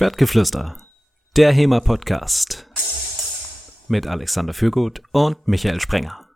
Schwertgeflüster, der HEMA-Podcast mit Alexander Fürgut und Michael Sprenger.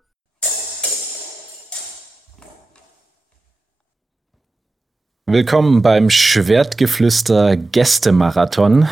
Willkommen beim Schwertgeflüster Gästemarathon.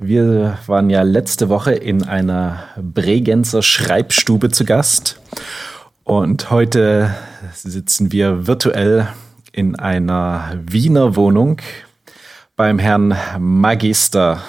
Wir waren ja letzte Woche in einer Bregenzer Schreibstube zu Gast und heute sitzen wir virtuell in einer Wiener Wohnung beim Herrn Magister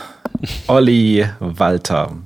Olli Walter.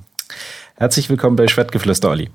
Herzlich willkommen bei Schwertgeflüster, Olli.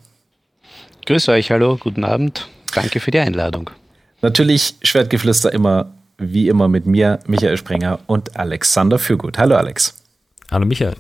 Grüß euch, hallo, guten Abend. Danke für die Einladung. Natürlich Schwertgeflüster immer, wie immer mit mir, Michael Sprenger und Alexander Fürgut. Hallo, Alex. Hallo, Michael.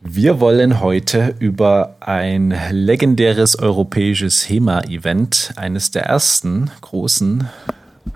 Wir wollen heute über ein legendäres europäisches HEMA-Event, eines der ersten großen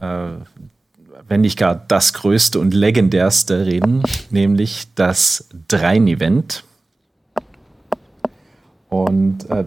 äh, wenn nicht gar das größte und legendärste reden, nämlich das Drein-Event. Und äh,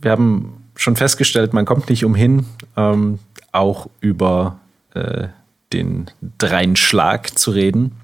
wir haben schon festgestellt, man kommt nicht umhin, ähm, auch über äh, den Dreinschlag zu reden.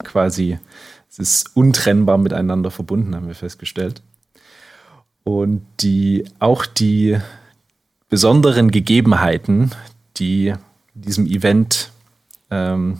Quasi, es ist untrennbar miteinander verbunden, haben wir festgestellt. Und die, auch die besonderen Gegebenheiten, die diesem Event ähm,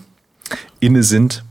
inne sind,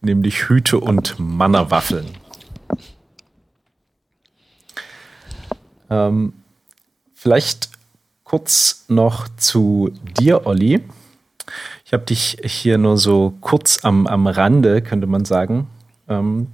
nämlich Hüte und Mannerwaffeln. Ähm, vielleicht kurz noch zu dir, Olli. Ich habe dich hier nur so kurz am, am Rande, könnte man sagen, ähm,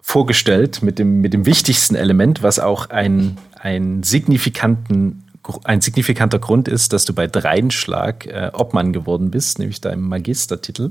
vorgestellt mit dem, mit dem wichtigsten Element, was auch einen, einen signifikanten ein signifikanter Grund ist, dass du bei Dreinschlag äh, Obmann geworden bist, nämlich deinem Magistertitel.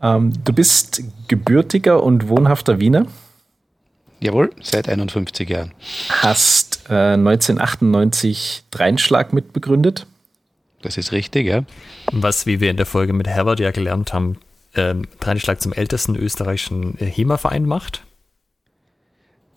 Ähm, du bist gebürtiger und wohnhafter Wiener. Jawohl, seit 51 Jahren. Hast äh, 1998 Dreinschlag mitbegründet. Das ist richtig, ja. Was, wie wir in der Folge mit Herbert ja gelernt haben, ähm, Dreinschlag zum ältesten österreichischen äh, HEMA-Verein macht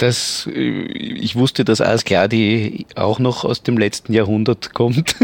das, äh, ich wusste, dass Askladi auch noch aus dem letzten Jahrhundert kommt.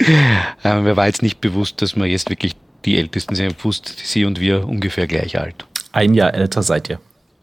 Mir war jetzt nicht bewusst, dass wir jetzt wirklich die Ältesten sind. Ich wusste, sie und wir ungefähr gleich alt. Ein Jahr älter seid ihr.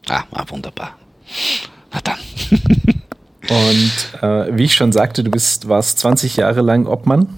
Ah, ah wunderbar. Na dann. und äh, wie ich schon sagte, du bist, warst 20 Jahre lang Obmann.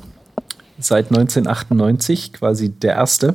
Seit 1998 quasi der erste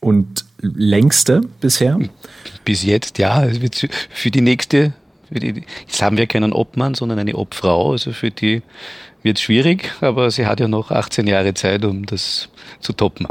und längste bisher. Bis jetzt, ja. Für die nächste Jetzt haben wir keinen Obmann, sondern eine Obfrau. Also für die wird es schwierig, aber sie hat ja noch 18 Jahre Zeit, um das zu toppen.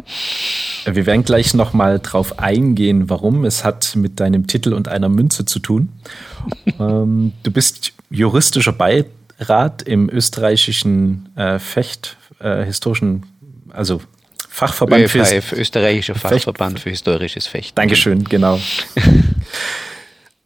Wir werden gleich nochmal drauf eingehen, warum. Es hat mit deinem Titel und einer Münze zu tun. ähm, du bist juristischer Beirat im österreichischen äh, Fecht, äh, historischen, also Fachverband ÖFHF, für österreichischer Fachverband Fecht. für historisches Fechten. Dankeschön, genau.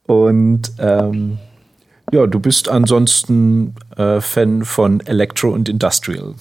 Und ähm, ja, du bist ansonsten äh, Fan von Electro und Industrial.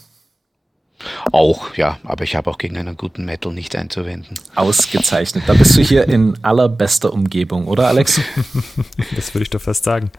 Auch, ja, aber ich habe auch gegen einen guten Metal nichts einzuwenden. Ausgezeichnet. Da bist du hier in allerbester Umgebung, oder Alex? das würde ich doch fast sagen.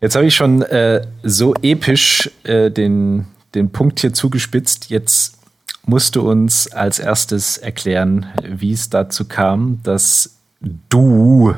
Jetzt habe ich schon äh, so episch äh, den, den Punkt hier zugespitzt. Jetzt musst du uns als erstes erklären, wie es dazu kam, dass du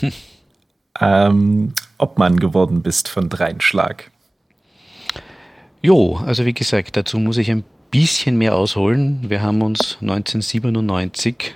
ähm, Obmann geworden bist von Dreinschlag. Jo, also wie gesagt, dazu muss ich ein bisschen mehr ausholen. Wir haben uns 1997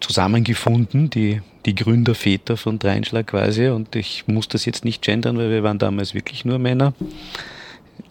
zusammengefunden, die, die Gründerväter von Dreinschlag quasi. Und ich muss das jetzt nicht gendern, weil wir waren damals wirklich nur Männer.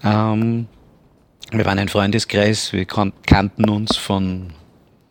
Ähm, wir waren ein Freundeskreis, wir kannten uns von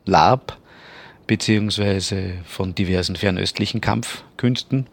Lab beziehungsweise von diversen fernöstlichen Kampfkünsten.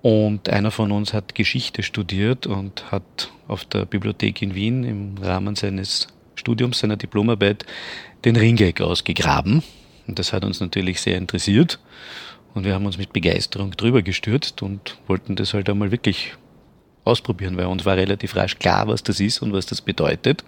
Und einer von uns hat Geschichte studiert und hat auf der Bibliothek in Wien im Rahmen seines Studiums, seiner Diplomarbeit, den Ringeck ausgegraben. Und das hat uns natürlich sehr interessiert. Und wir haben uns mit Begeisterung drüber gestürzt und wollten das halt einmal wirklich ausprobieren, weil uns war relativ rasch klar, was das ist und was das bedeutet.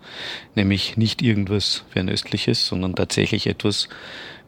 Nämlich nicht irgendwas Fernöstliches, sondern tatsächlich etwas,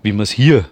wie man es hier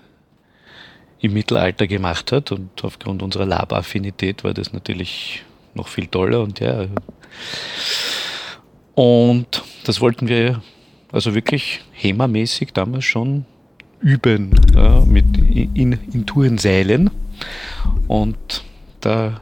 im Mittelalter gemacht hat. Und aufgrund unserer Lab-Affinität war das natürlich noch viel toller und ja. Und das wollten wir also wirklich HEMA-mäßig damals schon üben ja, mit in, in Tourensälen. Und da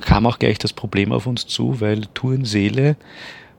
kam auch gleich das Problem auf uns zu, weil Tourensäle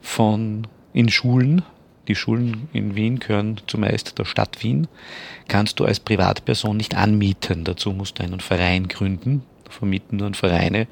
von in Schulen, die Schulen in Wien gehören zumeist der Stadt Wien, kannst du als Privatperson nicht anmieten. Dazu musst du einen Verein gründen, vermieten nur Vereine,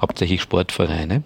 hauptsächlich Sportvereine.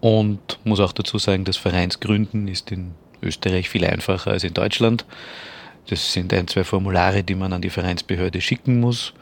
Und muss auch dazu sagen, das Vereinsgründen ist in Österreich viel einfacher als in Deutschland. Das sind ein, zwei Formulare, die man an die Vereinsbehörde schicken muss.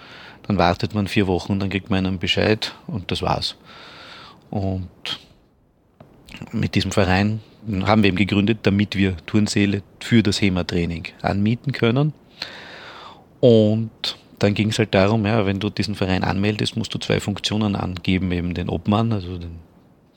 Dann wartet man vier Wochen dann kriegt man einen Bescheid und das war's. Und mit diesem Verein haben wir eben gegründet, damit wir Turnsäle für das HEMA-Training anmieten können. Und dann ging es halt darum, ja, wenn du diesen Verein anmeldest, musst du zwei Funktionen angeben, eben den Obmann, also den,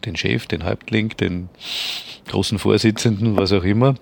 den Chef, den Häuptling, den großen Vorsitzenden, was auch immer,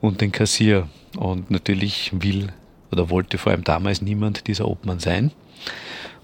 und den Kassier. Und natürlich will oder wollte vor allem damals niemand dieser Obmann sein.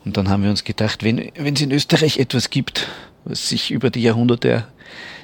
Und dann haben wir uns gedacht, wenn, wenn es in Österreich etwas gibt, was sich über die Jahrhunderte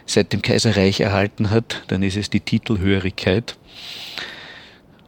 seit dem Kaiserreich erhalten hat, dann ist es die Titelhörigkeit.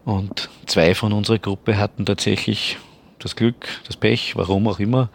Und zwei von unserer Gruppe hatten tatsächlich das Glück, das Pech, warum auch immer,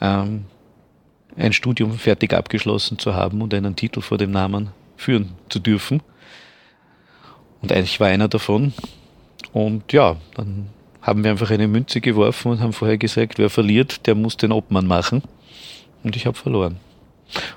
ähm, ein Studium fertig abgeschlossen zu haben und einen Titel vor dem Namen führen zu dürfen. Und ich war einer davon. Und ja, dann haben wir einfach eine Münze geworfen und haben vorher gesagt, wer verliert, der muss den Obmann machen. Und ich habe verloren.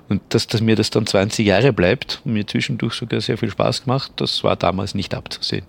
Und dass, dass mir das dann 20 Jahre bleibt und mir zwischendurch sogar sehr viel Spaß gemacht, das war damals nicht abzusehen.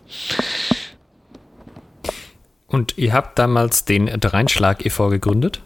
Und ihr habt damals den Dreinschlag e.V. gegründet?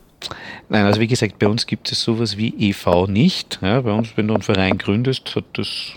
Nein, also wie gesagt, bei uns gibt es sowas wie e.V. nicht. Ja, bei uns, wenn du einen Verein gründest, hat das,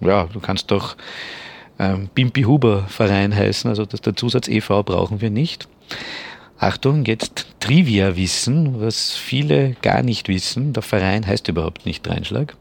ja, du kannst doch ähm, Bimpi Huber Verein heißen, also das, der Zusatz e.V. brauchen wir nicht. Achtung, jetzt Trivia-Wissen, was viele gar nicht wissen. Der Verein heißt überhaupt nicht Dreinschlag.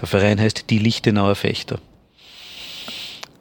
Der Verein heißt die Lichtenauer Fechter.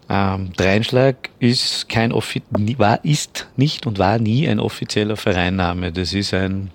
Ähm, Dreinschlag ist kein Offi war, ist nicht und war nie ein offizieller Vereinname. Das ist ein,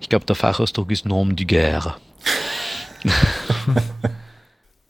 ich glaube, der Fachausdruck ist Nom du Guerre.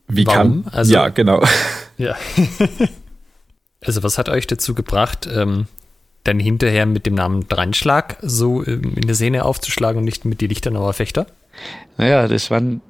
Wie Warum? Kann, also, ja, genau. Ja. also, was hat euch dazu gebracht, ähm, dann hinterher mit dem Namen Dreinschlag so ähm, in der Szene aufzuschlagen und nicht mit die Lichternauer Fechter? Naja, das waren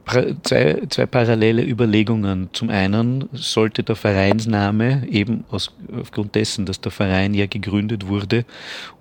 zwei, zwei parallele Überlegungen. Zum einen sollte der Vereinsname eben aus, aufgrund dessen, dass der Verein ja gegründet wurde,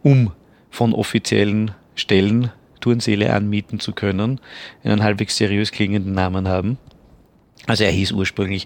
um von offiziellen Stellen Turnseele anmieten zu können, einen halbwegs seriös klingenden Namen haben. Also er hieß ursprünglich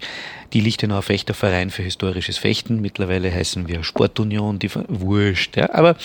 die Lichtenauer Fechterverein für historisches Fechten. Mittlerweile heißen wir Sportunion, die Wurscht. Ja, aber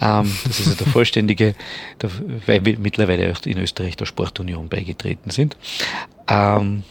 ähm, das ist ja der vollständige, der, weil wir mittlerweile auch in Österreich der Sportunion beigetreten sind. Ähm,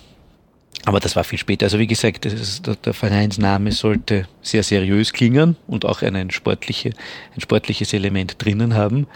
aber das war viel später. Also wie gesagt, ist, der, Vereinsname sollte sehr seriös klingen und auch ein, sportliche, ein sportliches Element drinnen haben.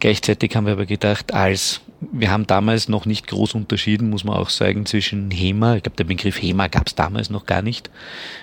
Gleichzeitig haben wir aber gedacht, als wir haben damals noch nicht groß unterschieden, muss man auch sagen, zwischen HEMA, ich glaube, der Begriff HEMA gab es damals noch gar nicht.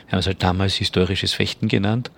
Wir haben es halt damals historisches Fechten genannt.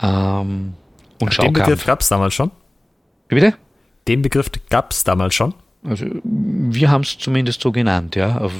Ähm, und Ach, Den Begriff gab es damals schon? Wie bitte? Den Begriff gab es damals schon? Also, wir haben es zumindest so genannt, ja. Auf,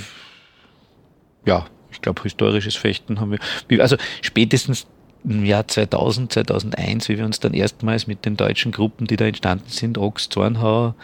ja, ich glaube, historisches Fechten haben wir. Also spätestens im Jahr 2000, 2001, wie wir uns dann erstmals mit den deutschen Gruppen, die da entstanden sind, Ochs, Zornhauer,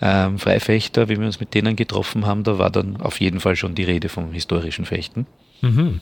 ähm, Freifechter, wie wir uns mit denen getroffen haben, da war dann auf jeden Fall schon die Rede vom historischen Fechten. Mhm.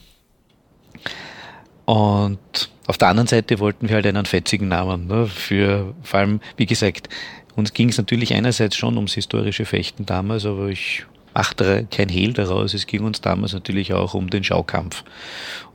Und auf der anderen Seite wollten wir halt einen fetzigen Namen. Ne, für vor allem, wie gesagt, uns ging es natürlich einerseits schon ums historische Fechten damals, aber ich machte kein Hehl daraus. Es ging uns damals natürlich auch um den Schaukampf.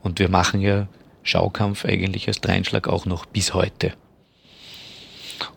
Und wir machen ja Schaukampf eigentlich als Dreinschlag auch noch bis heute.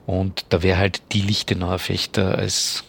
Und da wäre halt die Lichtenauer Fechter als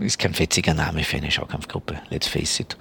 ist kein fetziger Name für eine Schaukampfgruppe, let's face it.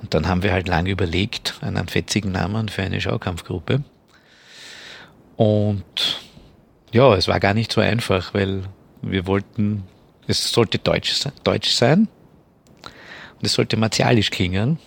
Und dann haben wir halt lange überlegt, einen fetzigen Namen für eine Schaukampfgruppe. Und ja, es war gar nicht so einfach, weil wir wollten, es sollte deutsch, deutsch sein und es sollte martialisch klingen.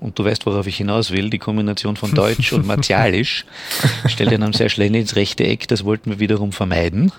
Und du weißt, worauf ich hinaus will, die Kombination von Deutsch und Martialisch stellt einen sehr schnell ins rechte Eck, das wollten wir wiederum vermeiden.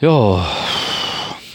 Ja,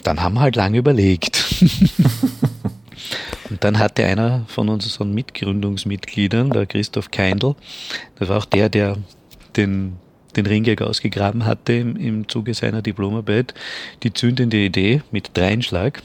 dann haben wir halt lange überlegt. und dann hatte einer von unseren Mitgründungsmitgliedern, der Christoph Keindl, das war auch der, der den, den Ringegg ausgegraben hatte im, im Zuge seiner Diplomarbeit, die zündende Idee mit Dreinschlag.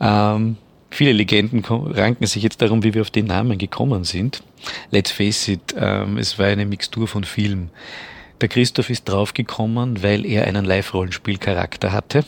Ähm, viele Legenden ranken sich jetzt darum, wie wir auf den Namen gekommen sind. Let's face it, ähm, es war eine Mixtur von Filmen. Der Christoph ist draufgekommen, weil er einen Live-Rollenspiel-Charakter hatte.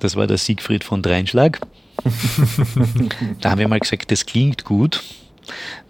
Das war der Siegfried von Dreinschlag. da haben wir mal gesagt, das klingt gut.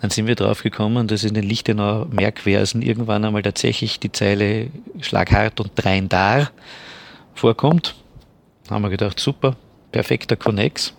Dann sind wir draufgekommen, dass in den Lichtenauer Merkversen irgendwann einmal tatsächlich die Zeile Schlaghart und Drein dar vorkommt. Da haben wir gedacht, super, perfekter Connex.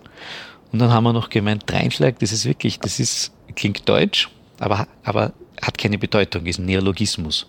Und dann haben wir noch gemeint, Dreinschlag, das ist wirklich, das ist, klingt deutsch, aber, aber hat keine Bedeutung, ist ein Neologismus.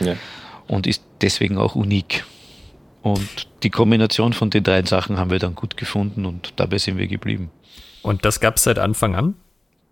Ja. Und ist deswegen auch unik. Und die Kombination von den drei Sachen haben wir dann gut gefunden und dabei sind wir geblieben. Und das gab es seit Anfang an?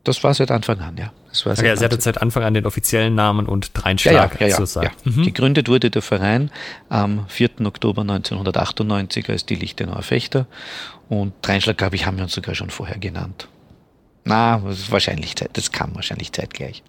Das war seit Anfang an, ja. Das war seit okay, Sie hatte seit Anfang an den offiziellen Namen und Dreinschlag ja, ja, ja, sozusagen. Ja. Mhm. Gegründet wurde der Verein am 4. Oktober 1998 als die Lichtenauer Fechter und Dreinschlag, glaube ich, haben wir uns sogar schon vorher genannt. Na, wahrscheinlich Zeit, das kam wahrscheinlich zeitgleich.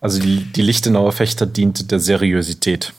Also die, die Lichtenauer Fechter diente der Seriosität.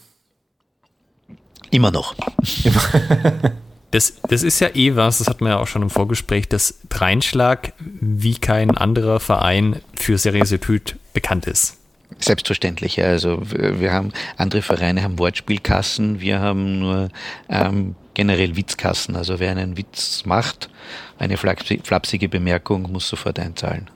Immer noch. Das, das ist ja eh was, das hat man ja auch schon im Vorgespräch, dass Dreinschlag wie kein anderer Verein für Seriosität bekannt ist. Selbstverständlich, also wir haben andere Vereine haben Wortspielkassen, wir haben nur ähm, generell Witzkassen. Also wer einen Witz macht, eine flapsige Bemerkung, muss sofort einzahlen.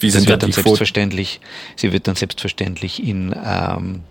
Wie sind wird dann selbstverständlich, sie wird dann selbstverständlich in ähm,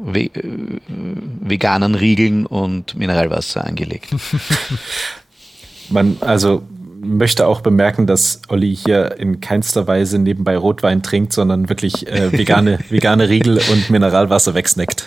ve veganen Riegeln und Mineralwasser angelegt. Man, also möchte auch bemerken, dass Olli hier in keinster Weise nebenbei Rotwein trinkt, sondern wirklich äh, vegane, vegane Riegel und Mineralwasser wegsnackt.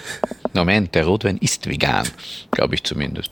Moment, der Rotwein ist vegan, glaube ich zumindest.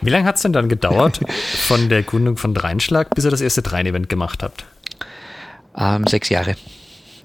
Wie lange hat es denn dann gedauert von der Gründung von Dreinschlag, bis ihr das erste Drein-Event gemacht habt? Ähm, sechs Jahre.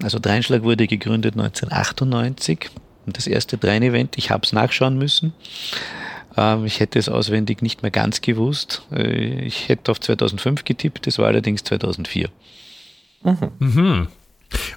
Also Dreinschlag wurde gegründet 1998 und das erste Drein-Event, ich habe es nachschauen müssen. Ähm, ich hätte es auswendig nicht mehr ganz gewusst. Äh, ich hätte auf 2005 getippt, es war allerdings 2004. Mhm. Mhm.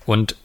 Und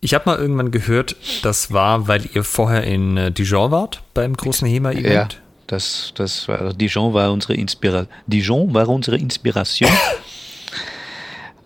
ich habe mal irgendwann gehört, das war, weil ihr vorher in äh, Dijon wart beim großen HEMA-Event. Ja, das, das war, Dijon war unsere Inspiration. Dijon war unsere Inspiration.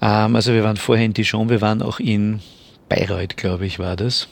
ähm, also wir waren vorher in Dijon, wir waren auch in Bayreuth, glaube ich, war das,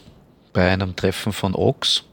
bei einem Treffen von Ox.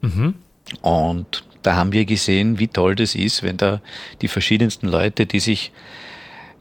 Mhm. Und da haben wir gesehen, wie toll das ist, wenn da die verschiedensten Leute, die sich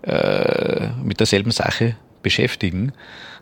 äh, mit derselben Sache beschäftigen,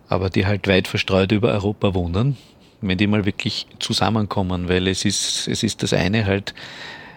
aber die halt weit verstreut über Europa wohnen, wenn die mal wirklich zusammenkommen, weil es ist, es ist das eine halt,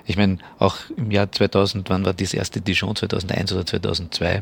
ich meine, auch im Jahr 2000, wann war das erste Dijon, 2001 oder 2002?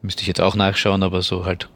Müsste ich jetzt auch nachschauen, aber so halt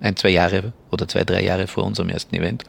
ein, zwei Jahre oder zwei, drei Jahre vor unserem ersten Event.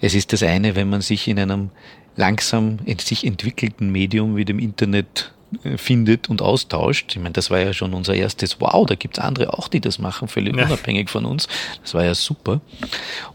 Es ist das eine, wenn man sich in einem langsam in sich entwickelten Medium wie dem Internet äh, findet und austauscht. Ich meine, das war ja schon unser erstes Wow, da gibt's andere auch, die das machen, völlig ja. unabhängig von uns. Das war ja super.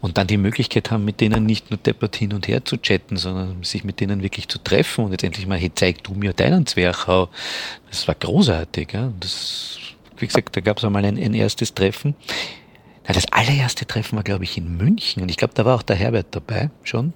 Und dann die Möglichkeit haben, mit denen nicht nur deppert hin und her zu chatten, sondern sich mit denen wirklich zu treffen und jetzt endlich mal, hey, zeig du mir deinen Zwerchhau. Das war großartig. Ja? Das, wie gesagt, da gab's einmal ein, ein erstes Treffen. Ja, das allererste Treffen war, glaube ich, in München und ich glaube, da war auch der Herbert dabei schon.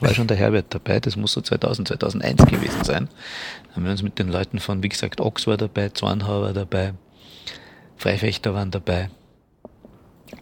War schon der Herbert dabei, das muss so 2000, 2001 gewesen sein. Da haben wir uns mit den Leuten von, wie gesagt, Ox war dabei, Zornhauer war dabei, Freifechter waren dabei.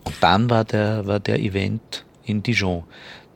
Und dann war der, war der Event in Dijon.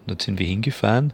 Dort sind wir hingefahren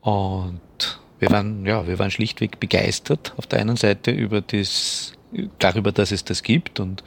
und wir waren, ja, wir waren schlichtweg begeistert auf der einen Seite über das, darüber, dass es das gibt und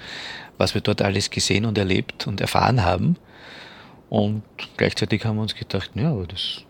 was wir dort alles gesehen und erlebt und erfahren haben. Und gleichzeitig haben wir uns gedacht, ja, aber das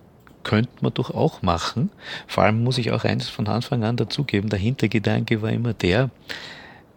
könnte man doch auch machen. Vor allem muss ich auch eins von Anfang an dazugeben, der Hintergedanke war immer der,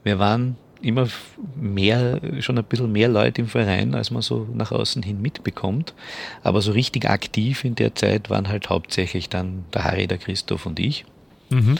wir waren immer mehr, schon ein bisschen mehr Leute im Verein, als man so nach außen hin mitbekommt. Aber so richtig aktiv in der Zeit waren halt hauptsächlich dann der Harry, der Christoph und ich. Mhm.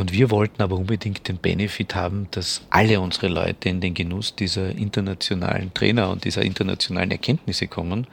Und wir wollten aber unbedingt den Benefit haben, dass alle unsere Leute in den Genuss dieser internationalen Trainer und dieser internationalen Erkenntnisse kommen.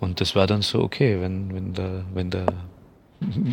Und das war dann so, okay, wenn, wenn, der, wenn der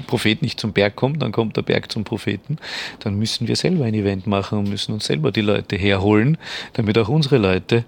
Prophet nicht zum Berg kommt, dann kommt der Berg zum Propheten, dann müssen wir selber ein Event machen und müssen uns selber die Leute herholen, damit auch unsere Leute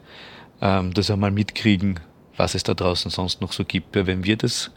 ähm, das einmal mitkriegen, was es da draußen sonst noch so gibt. Weil wenn wir das,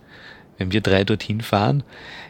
wenn wir drei dorthin fahren,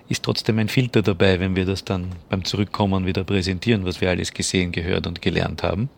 ist trotzdem ein Filter dabei, wenn wir das dann beim Zurückkommen wieder präsentieren, was wir alles gesehen, gehört und gelernt haben.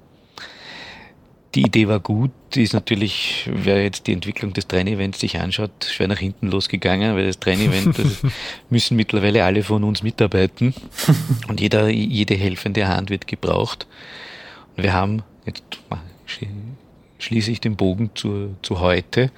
Die Idee war gut, die ist natürlich, wer jetzt die Entwicklung des Train-Events sich anschaut, schwer nach hinten losgegangen, weil das Train-Event müssen mittlerweile alle von uns mitarbeiten und jeder, jede helfende Hand wird gebraucht. Und wir haben, jetzt schließe ich den Bogen zu, zu heute.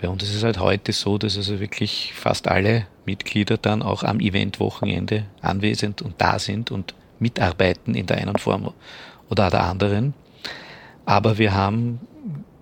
Bei uns ist es halt heute so, dass also wirklich fast alle Mitglieder dann auch am Eventwochenende anwesend und da sind und mitarbeiten in der einen Form oder der anderen. Aber wir haben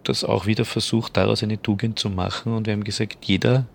das auch wieder versucht, daraus eine Tugend zu machen und wir haben gesagt, jeder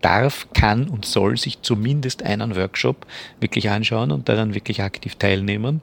darf, kann und soll sich zumindest einen Workshop wirklich anschauen und daran wirklich aktiv teilnehmen.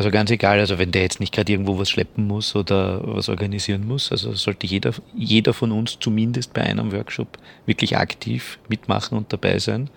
Also ganz egal, also wenn der jetzt nicht gerade irgendwo was schleppen muss oder was organisieren muss, also sollte jeder, jeder von uns zumindest bei einem Workshop wirklich aktiv mitmachen und dabei sein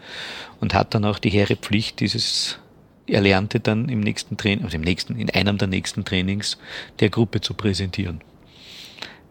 und hat dann auch die hehre Pflicht, dieses Erlernte dann im nächsten Training, also im nächsten, in einem der nächsten Trainings der Gruppe zu präsentieren.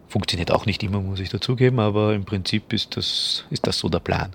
Funktioniert auch nicht immer, muss ich dazugeben, aber im Prinzip ist das, ist das so der Plan.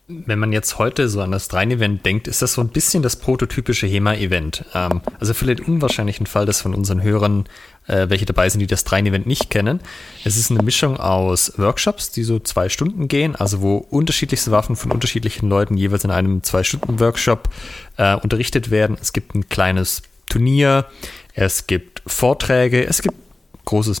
Wenn man jetzt heute so an das Drein-Event denkt, ist das so ein bisschen das prototypische HEMA-Event. Ähm, also für den unwahrscheinlichen Fall, dass von unseren Hörern äh, welche dabei sind, die das Drein-Event nicht kennen. Es ist eine Mischung aus Workshops, die so zwei Stunden gehen, also wo unterschiedlichste Waffen von unterschiedlichen Leuten jeweils in einem Zwei-Stunden-Workshop äh, unterrichtet werden. Es gibt ein kleines Turnier, es gibt Vorträge, es gibt großes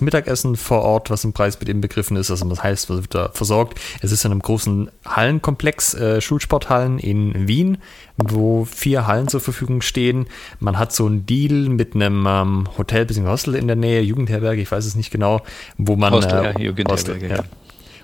Mittagessen vor Ort, was im Preis mit inbegriffen ist. Also das heißt, was wird da versorgt? Es ist in einem großen Hallenkomplex, äh, Schulsporthallen in Wien, wo vier Hallen zur Verfügung stehen. Man hat so einen Deal mit einem ähm, Hotel bzw. Hostel in der Nähe, Jugendherberge, ich weiß es nicht genau, wo man Hostel, äh, ja, Jugendherberge, Hostel, ja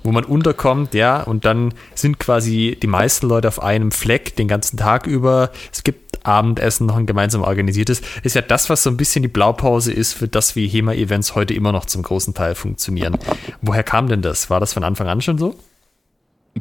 wo man unterkommt, ja, und dann sind quasi die meisten Leute auf einem Fleck den ganzen Tag über. Es gibt Abendessen, noch ein gemeinsam organisiertes. Ist ja das, was so ein bisschen die Blaupause ist, für das wie HEMA-Events heute immer noch zum großen Teil funktionieren. Woher kam denn das? War das von Anfang an schon so?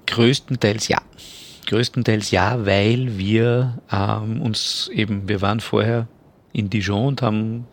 Größtenteils ja. Größtenteils ja, weil wir ähm, uns eben, wir waren vorher in Dijon und haben,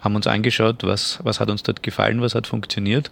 haben uns angeschaut, was, was hat uns dort gefallen, was hat funktioniert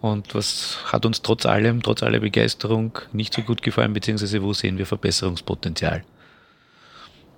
und was hat uns trotz allem, trotz aller Begeisterung nicht so gut gefallen, beziehungsweise wo sehen wir Verbesserungspotenzial?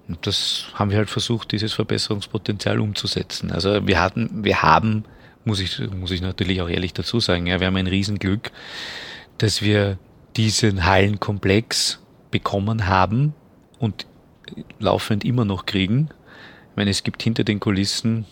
Und das haben wir halt versucht, dieses Verbesserungspotenzial umzusetzen. Also wir hatten, wir haben, muss ich, muss ich natürlich auch ehrlich dazu sagen, ja, wir haben ein Riesenglück, dass wir diesen Hallenkomplex bekommen haben und laufend immer noch kriegen. Ich meine, es gibt hinter den Kulissen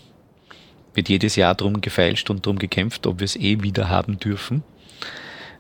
wird jedes Jahr drum gefeilscht und drum gekämpft, ob wir es eh wieder haben dürfen.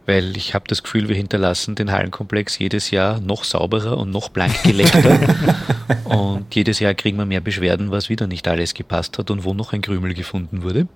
Weil ich habe das Gefühl, wir hinterlassen den Hallenkomplex jedes Jahr noch sauberer und noch blank geleckter. und jedes Jahr kriegen wir mehr Beschwerden, was wieder nicht alles gepasst hat und wo noch ein Krümel gefunden wurde.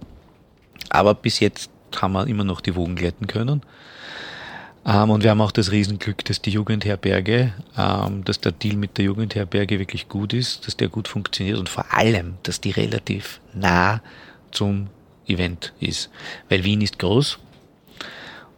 Aber bis jetzt haben wir immer noch die Wogen glätten können. Ähm, und wir haben auch das Riesenglück, dass die Jugendherberge, ähm, dass der Deal mit der Jugendherberge wirklich gut ist, dass der gut funktioniert und vor allem, dass die relativ nah zum Event ist. Weil Wien ist groß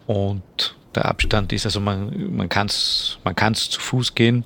und der Abstand ist, also man, man kann es man kann's zu Fuß gehen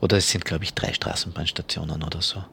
oder es sind, glaube ich, drei Straßenbahnstationen oder so.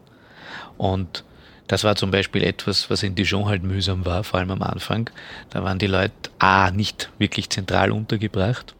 Und das war zum Beispiel etwas, was in Dijon halt mühsam war, vor allem am Anfang. Da waren die Leute A, nicht wirklich zentral untergebracht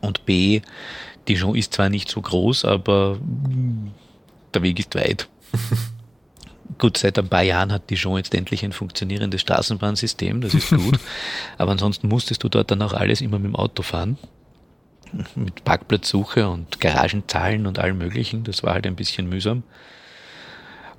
und B, Dijon ist zwar nicht so groß, aber der Weg ist weit. Gut, seit ein paar Jahren hat Dijon jetzt endlich ein funktionierendes Straßenbahnsystem, das ist gut. Aber ansonsten musstest du dort dann auch alles immer mit dem Auto fahren. Mit Parkplatzsuche und Garagenzahlen und allem Möglichen. Das war halt ein bisschen mühsam.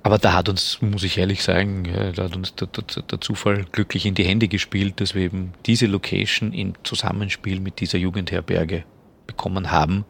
Aber da hat uns, muss ich ehrlich sagen, da hat uns der, der, der, Zufall glücklich in die Hände gespielt, dass wir eben diese Location im Zusammenspiel mit dieser Jugendherberge bekommen haben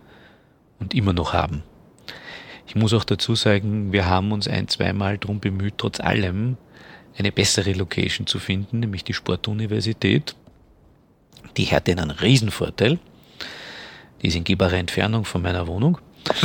und immer noch haben. Ich muss auch dazu sagen, wir haben uns ein, zweimal darum bemüht, trotz allem eine bessere Location zu finden, nämlich die Sportuniversität. Die hat einen Riesenvorteil. Die ist in gehbarer Entfernung von meiner Wohnung.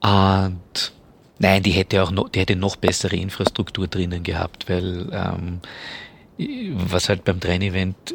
und nein, die hätte auch noch, die hätte noch bessere Infrastruktur drinnen gehabt, weil ähm, was halt beim Train-Event,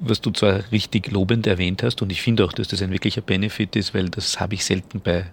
was du zwar richtig lobend erwähnt hast, und ich finde auch, dass das ein wirklicher Benefit ist, weil das habe ich selten bei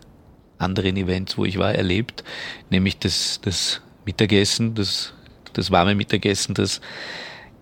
anderen Events, wo ich war, erlebt, nämlich das, das Mittagessen, das, das warme Mittagessen, das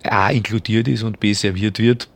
A inkludiert ist und B serviert wird.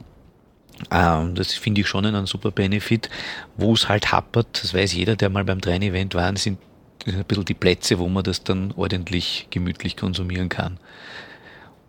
Ähm, das finde ich schon einen super Benefit. Wo es halt happert, das weiß jeder, der mal beim Train-Event war, sind ein bisschen die Plätze, wo man das dann ordentlich gemütlich konsumieren kann.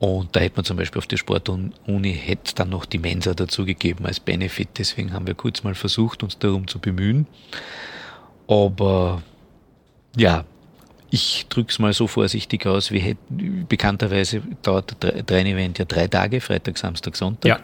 Und da hätte man zum Beispiel auf der Sportuni hätte dann noch die Mensa dazu gegeben als Benefit. Deswegen haben wir kurz mal versucht, uns darum zu bemühen. Aber ja, ich drücke es mal so vorsichtig aus, wir hätten, bekannterweise dauert der Train-Event ja drei Tage, Freitag, Samstag, Sonntag. Ja.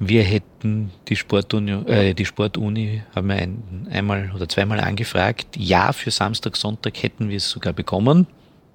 Wir hätten die Sportuni, äh, die Sportuni haben wir ein, einmal oder zweimal angefragt. Ja, für Samstag, Sonntag hätten wir es sogar bekommen.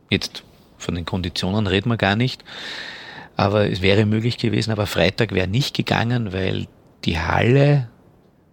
Jetzt von den Konditionen reden wir gar nicht. Aber es wäre möglich gewesen, aber Freitag wäre nicht gegangen, weil die Halle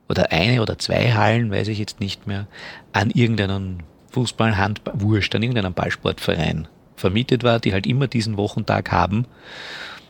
oder eine oder zwei Hallen, weiß ich jetzt nicht mehr, an irgendeinen Fußball, Handball, Wurscht, an irgendeinem Ballsportverein vermietet war, die halt immer diesen Wochentag haben.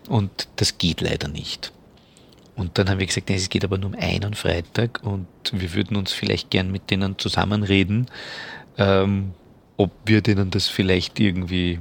Und das geht leider nicht. Und dann haben wir gesagt, nee, es geht aber nur um einen Freitag und wir würden uns vielleicht gern mit denen zusammenreden, ähm, ob wir denen das vielleicht irgendwie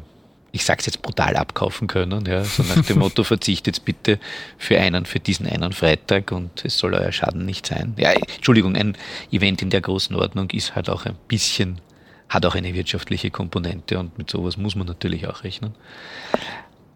ich sag's jetzt brutal abkaufen können, ja, so nach dem Motto, verzichtet bitte für einen, für diesen einen Freitag und es soll euer Schaden nicht sein. Ja, Entschuldigung, ein Event in der großen Ordnung ist halt auch ein bisschen, hat auch eine wirtschaftliche Komponente und mit sowas muss man natürlich auch rechnen.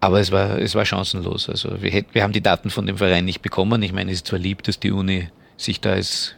Aber es war, es war chancenlos. Also wir, hätten, wir haben die Daten von dem Verein nicht bekommen. Ich meine, es ist zwar lieb, dass die Uni sich da als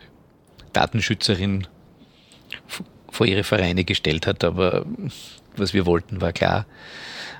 Datenschützerin vor ihre Vereine gestellt hat, aber was wir wollten, war klar.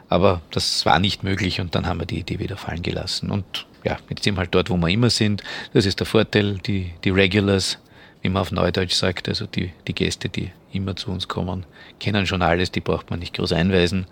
Aber das war nicht möglich und dann haben wir die Idee wieder fallen gelassen. Und ja, jetzt sind wir halt dort, wo wir immer sind. Das ist der Vorteil, die, die Regulars, wie man auf Neudeutsch sagt, also die, die Gäste, die immer zu uns kommen, kennen schon alles, die braucht man nicht groß einweisen.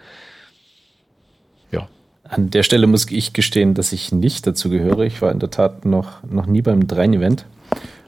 Ja. An der Stelle muss ich gestehen, dass ich nicht dazu gehöre. Ich war in der Tat noch, noch nie beim Drein-Event.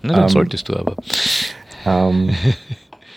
Na, dann ähm, solltest du aber. Ähm,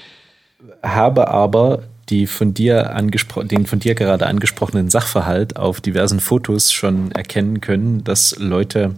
habe aber die von dir angespro den von dir gerade angesprochenen Sachverhalt auf diversen Fotos schon erkennen können, dass Leute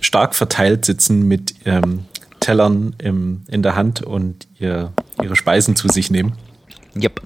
stark verteilt sitzen mit ähm, Tellern im, in der Hand und ihr, ihre Speisen zu sich nehmen. Yep.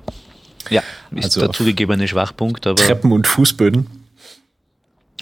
Ja, ist also der zugegebene Schwachpunkt. Aber Treppen und Fußböden.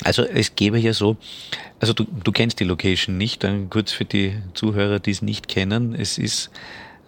Also es gäbe ja so, also du, du kennst die Location nicht, dann kurz für die Zuhörer, die es nicht kennen. Es ist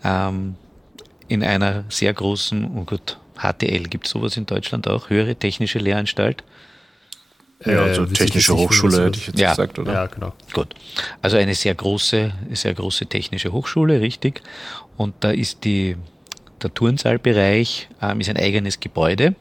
ähm, in einer sehr großen, oh Gott, HTL, gibt es sowas in Deutschland auch? Höhere Technische Lehranstalt? Ja, also äh, Technische Hochschule hätte ich jetzt ja, gesagt, oder? Ja, genau. Gut. Also eine sehr große, sehr große technische Hochschule, richtig. Und da ist die, der Turnsaalbereich ähm, ist ein eigenes Gebäude.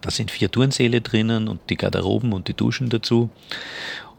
Da sind vier Turnsäle drinnen und die Garderoben und die Duschen dazu.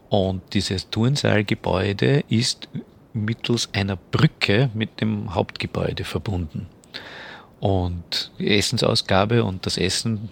Und dieses Turnsaalgebäude ist mittels einer Brücke mit dem Hauptgebäude verbunden. Und die Essensausgabe und das Essen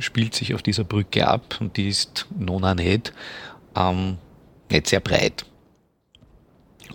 spielt sich auf dieser Brücke ab und die ist nona nicht, ähm, nicht sehr breit.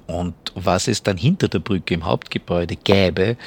Und was es dann hinter der Brücke im Hauptgebäude gäbe,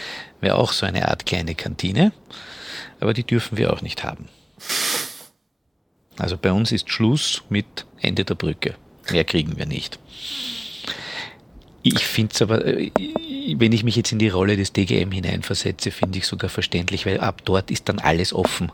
wäre auch so eine Art kleine Kantine, aber die dürfen wir auch nicht haben. Also bei uns ist Schluss mit Ende der Brücke. Mehr kriegen wir nicht. Ich finde es aber, äh, wenn ich mich jetzt in die Rolle des DGM hineinversetze, finde ich sogar verständlich, weil ab dort ist dann alles offen.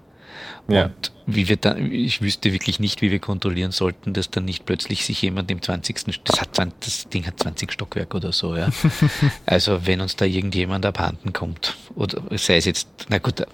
Ja. Und wie wir dann, ich wüsste wirklich nicht, wie wir kontrollieren sollten, dass dann nicht plötzlich sich jemand im 20. Das, hat, das Ding hat 20 Stockwerk oder so, ja. also wenn uns da irgendjemand abhanden kommt, oder sei es jetzt, na gut,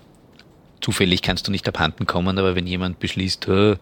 zufällig kannst du nicht abhanden kommen, aber wenn jemand beschließt, oh,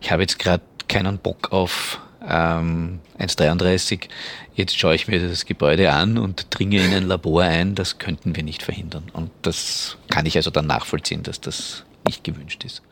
ich habe jetzt gerade keinen Bock auf ähm, 1,33. Jetzt schaue ich mir das Gebäude an und dringe in ein Labor ein. Das könnten wir nicht verhindern. Und das kann ich also dann nachvollziehen, dass das nicht gewünscht ist.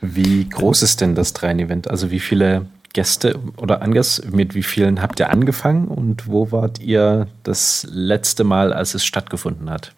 Wie groß ist denn das Drein-Event? Also wie viele Gäste oder anders, mit wie vielen habt ihr angefangen und wo wart ihr das letzte Mal, als es stattgefunden hat?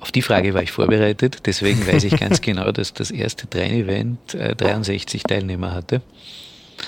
Auf die Frage war ich vorbereitet, deswegen weiß ich ganz genau, dass das erste Drein-Event äh, 63 Teilnehmer hatte.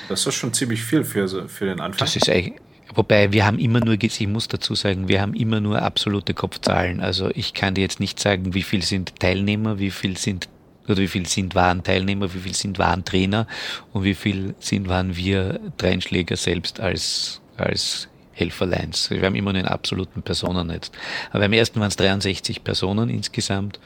Das ist schon ziemlich viel für, für den Anfang. Das ist eigentlich, wobei wir haben immer nur, ich muss dazu sagen, wir haben immer nur absolute Kopfzahlen. Also ich kann dir jetzt nicht sagen, wie viel sind Teilnehmer, wie viel sind oder wie viel sind waren Teilnehmer, wie viel sind waren Trainer und wie viel sind waren wir Dreinschläger selbst als, als Helferleins. Wir haben immer einen absoluten Personen jetzt. Aber beim ersten waren es 63 Personen insgesamt.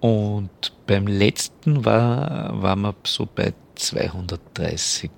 Und beim letzten war, waren wir so bei 230.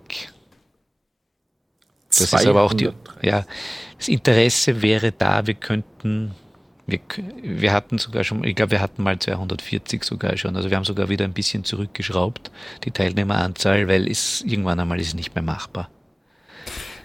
Das 230. ist aber auch die, ja, das Interesse wäre da, wir könnten, wir, wir hatten sogar schon, ich glaube, wir hatten mal 240 sogar schon. Also wir haben sogar wieder ein bisschen zurückgeschraubt, die Teilnehmeranzahl, weil es irgendwann einmal ist nicht mehr machbar.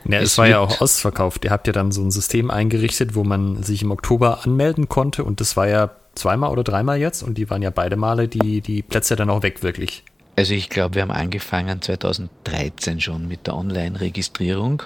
Ja, es, es war ja auch ausverkauft. Ihr habt ja dann so ein System eingerichtet, wo man sich im Oktober anmelden konnte und das war ja zweimal oder dreimal jetzt und die waren ja beide Male die, die Plätze dann auch weg, wirklich. Also ich glaube, wir haben angefangen 2013 schon mit der Online-Registrierung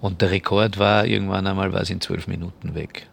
und der Rekord war irgendwann einmal war es in zwölf Minuten weg.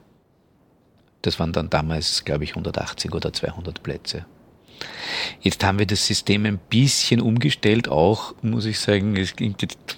Das waren dann damals, glaube ich, 180 oder 200 Plätze. Jetzt haben wir das System ein bisschen umgestellt, auch muss ich sagen, es klingt jetzt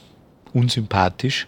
unsympathisch,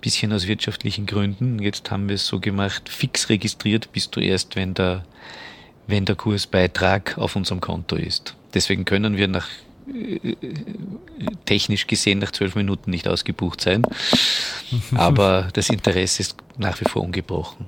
bisschen aus wirtschaftlichen Gründen. Jetzt haben wir es so gemacht, fix registriert bist du erst, wenn der, wenn der Kursbeitrag auf unserem Konto ist. Deswegen können wir nach äh, technisch gesehen nach zwölf Minuten nicht ausgebucht sein. Aber das Interesse ist nach wie vor ungebrochen.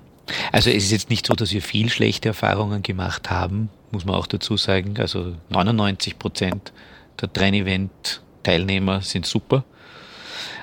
Also es ist jetzt nicht so, dass wir viel schlechte Erfahrungen gemacht haben, muss man auch dazu sagen. Also 99 Prozent der Train-Event-Teilnehmer sind super.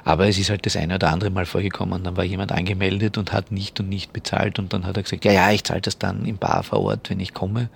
Aber es ist halt das eine oder andere Mal vorgekommen. Dann war jemand angemeldet und hat nicht und nicht bezahlt und dann hat er gesagt, ja, ja, ich zahle das dann im Bar vor Ort, wenn ich komme.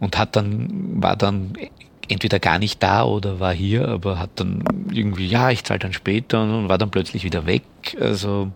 Und hat dann, war dann entweder gar nicht da oder war hier, aber hat dann irgendwie, ja, ich zahle dann später und war dann plötzlich wieder weg. Also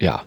ja,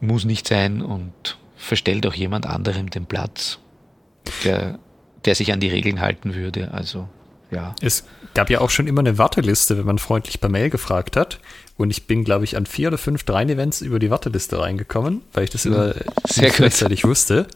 muss nicht sein und verstellt auch jemand anderem den Platz, der, der sich an die Regeln halten würde. Also ja. Es gab ja auch schon immer eine Warteliste, wenn man freundlich per Mail gefragt hat. Und ich bin, glaube ich, an vier oder fünf Drein-Events über die Warteliste reingekommen, weil ich das mhm. immer sehr gleichzeitig wusste.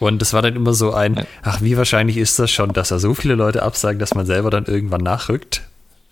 Und das war dann immer so ein, ach, wie wahrscheinlich ist das schon, dass da so viele Leute absagen, dass man selber dann irgendwann nachrückt?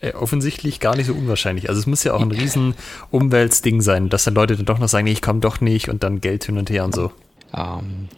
Äh, offensichtlich gar nicht so unwahrscheinlich. Also es muss ja auch ein riesen Umweltding sein, dass dann Leute dann doch noch sagen, nee, ich komme doch nicht und dann Geld hin und her und so. Ähm,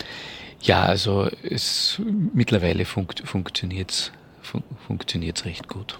ja, also es mittlerweile funkt, funktioniert es fun funktioniert's recht gut.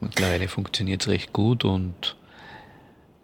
Mittlerweile funktioniert es recht gut und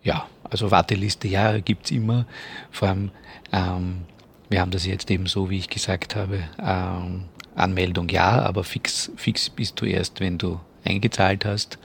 ja, also Warteliste, ja, gibt es immer. Vor allem ähm, wir haben das jetzt eben so, wie ich gesagt habe, ähm, Anmeldung ja, aber fix, fix bist du erst, wenn du eingezahlt hast.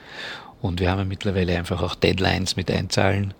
Und wir haben ja mittlerweile einfach auch Deadlines mit einzahlen,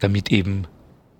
damit eben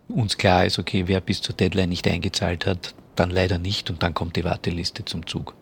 uns klar ist, okay, wer bis zur Deadline nicht eingezahlt hat, dann leider nicht und dann kommt die Warteliste zum Zug.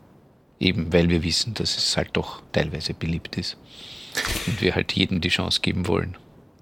Eben weil wir wissen, dass es halt doch teilweise beliebt ist und wir halt jedem die Chance geben wollen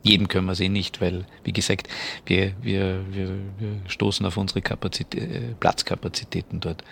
jedem können wir es eh nicht, weil, wie gesagt, wir, wir, wir, wir stoßen auf unsere Kapazität, äh, Platzkapazitäten dort.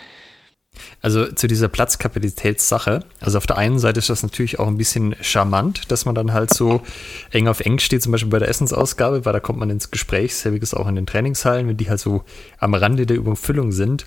Also zu dieser Platzkapazitätssache. Also auf der einen Seite ist das natürlich auch ein bisschen charmant, dass man dann halt so eng auf eng steht, zum Beispiel bei der Essensausgabe, weil da kommt man ins Gespräch, selbiges auch in den Trainingshallen, wenn die halt so am Rande der Überfüllung sind.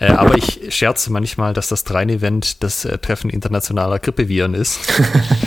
Äh, aber ich scherze manchmal, dass das Drein-Event das äh, Treffen internationaler Grippeviren ist.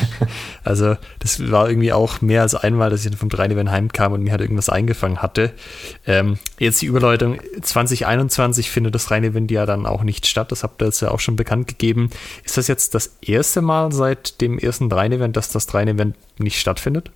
also das war irgendwie auch mehr als einmal, dass ich vom Drein-Event heimkam und mir halt irgendwas eingefangen hatte. Ähm, jetzt die Überleitung, 2021 findet das Drein-Event ja dann auch nicht statt. Das habt ihr jetzt ja auch schon bekannt gegeben. Ist das jetzt das erste Mal seit dem ersten Drein-Event, dass das Drein-Event nicht stattfindet?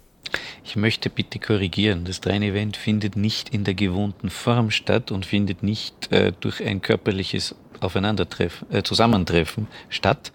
Ich möchte bitte korrigieren, das Train-Event findet nicht in der gewohnten Form statt und findet nicht äh, durch ein körperliches Aufeinandertreffen, äh, Zusammentreffen statt.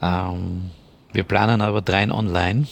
Ähm, wir planen aber Drein online.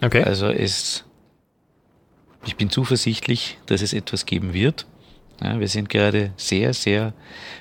Okay. Also es, ich bin zuversichtlich, dass es etwas geben wird. Ja, wir sind gerade sehr, sehr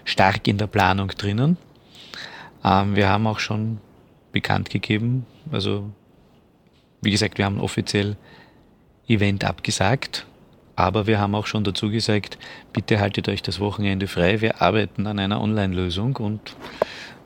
stark in der Planung drinnen. Ähm, wir haben auch schon bekannt gegeben, also wie gesagt, wir haben offiziell Event abgesagt, aber wir haben auch schon dazu gesagt, bitte haltet euch das Wochenende frei. Wir arbeiten an einer Online-Lösung und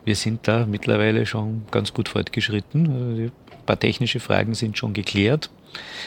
wir sind da mittlerweile schon ganz gut fortgeschritten. Also ein paar technische Fragen sind schon geklärt,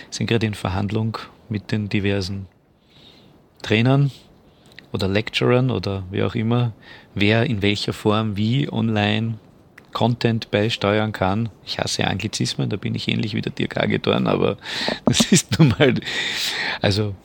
sind gerade in Verhandlung mit den diversen Trainern oder Lecturern oder wie auch immer, wer in welcher Form wie online Content beisteuern kann. Ich hasse Anglizismen, da bin ich ähnlich wie der Dirk Hagedorn, aber das ist nun mal, also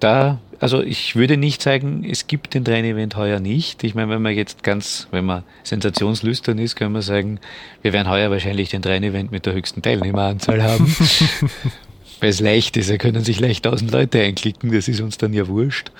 da also ich würde nicht sagen, es gibt den Train-Event heuer nicht. Ich meine, wenn man jetzt ganz, wenn man sensationslüstern ist, kann man sagen, wir werden heuer wahrscheinlich den Train-Event mit der höchsten Teilnehmeranzahl haben. Weil es leicht ist, da können sich leicht tausend Leute einklicken, das ist uns dann ja wurscht.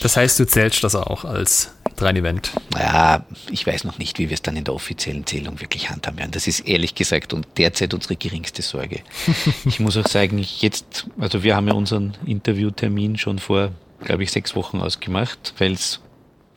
Das heißt, du zählst das auch als Train-Event? Ja, ich weiß noch nicht, wie wir es dann in der offiziellen Zählung wirklich handhaben werden. Das ist ehrlich gesagt und derzeit unsere geringste Sorge. ich muss auch sagen, jetzt, also wir haben ja unseren Interviewtermin schon vor, glaube ich, sechs Wochen ausgemacht, weil es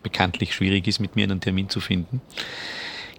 bekanntlich schwierig ist, mit mir einen Termin zu finden.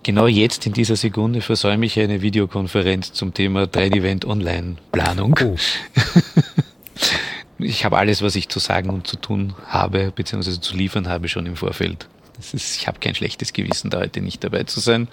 Genau jetzt in dieser Sekunde versäume ich eine Videokonferenz zum Thema Train-Event Online-Planung. Oh. ich habe alles, was ich zu sagen und zu tun habe, beziehungsweise zu liefern habe, schon im Vorfeld. Ist, ich habe kein schlechtes Gewissen, da heute nicht dabei zu sein.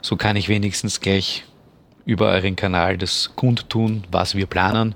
So kann ich wenigstens gleich über euren Kanal das kundtun, was wir planen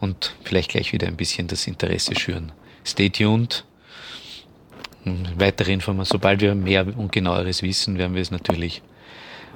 und vielleicht gleich wieder ein bisschen das Interesse schüren. Stay tuned. Weitere Informationen, sobald wir mehr und genaueres wissen, werden wir es natürlich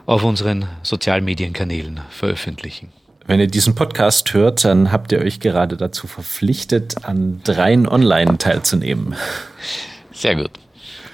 auf unseren Sozialmedienkanälen veröffentlichen. Wenn ihr diesen Podcast hört, dann habt ihr euch gerade dazu verpflichtet, an dreien online teilzunehmen. Sehr gut.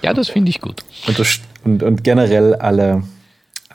Ja, das finde ich gut. Und, und, und, generell alle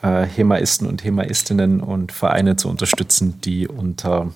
äh, Hemaisten und Hemaistinnen und Vereine zu unterstützen, die unter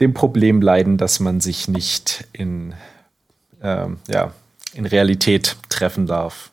dem Problem leiden, dass man sich nicht in, äh, ja, in Realität treffen darf.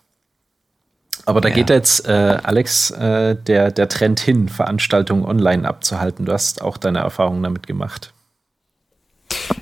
Aber da ja. geht jetzt, äh, Alex, äh, der, der Trend hin, Veranstaltungen online abzuhalten. Du hast auch deine Erfahrungen damit gemacht.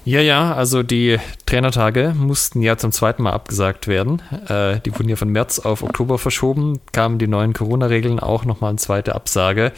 Ja, ja, also die Trainertage mussten ja zum zweiten Mal abgesagt werden. Äh, die wurden ja von März auf Oktober verschoben, kamen die neuen Corona-Regeln auch nochmal eine zweite Absage.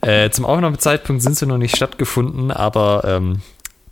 Äh, zum Aufnahmezeitpunkt sind sie noch nicht stattgefunden, aber ähm,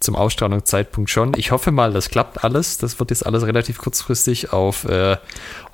zum Ausstrahlungszeitpunkt schon. Ich hoffe mal, das klappt alles. Das wird jetzt alles relativ kurzfristig auf äh,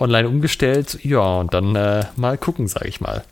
online umgestellt. Ja, und dann äh, mal gucken, sage ich mal.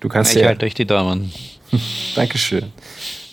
Du kannst ich ja, halte euch die Daumen. Dankeschön.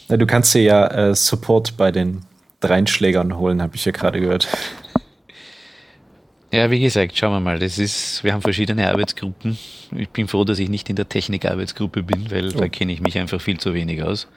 Du kannst dir ja äh, Support bei den Dreinschlägern holen, habe ich ja gerade gehört. Ja, wie gesagt, schauen wir mal. Das ist, wir haben verschiedene Arbeitsgruppen. Ich bin froh, dass ich nicht in der Technikarbeitsgruppe bin, weil oh. da kenne ich mich einfach viel zu wenig aus.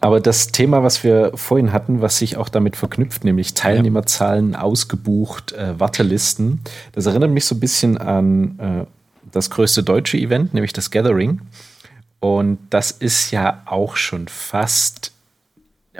Aber das Thema, was wir vorhin hatten, was sich auch damit verknüpft, nämlich Teilnehmerzahlen ausgebucht, äh, Wartelisten, das erinnert mich so ein bisschen an äh, das größte deutsche Event, nämlich das Gathering. Und das ist ja auch schon fast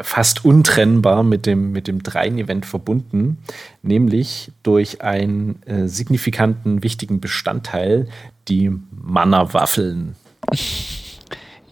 fast untrennbar mit dem, mit dem Dreien-Event verbunden, nämlich durch einen äh, signifikanten, wichtigen Bestandteil, die Mannerwaffeln.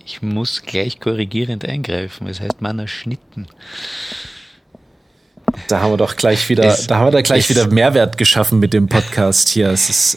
Ich muss gleich korrigierend eingreifen. Es heißt Mannerschnitten. Da haben wir doch gleich wieder, es, da haben wir da gleich wieder Mehrwert geschaffen mit dem Podcast hier. Es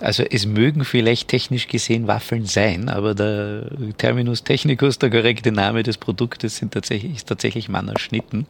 also es mögen vielleicht technisch gesehen Waffeln sein, aber der Terminus technicus, der korrekte Name des Produktes, sind tatsächlich, ist tatsächlich Mannerschnitten.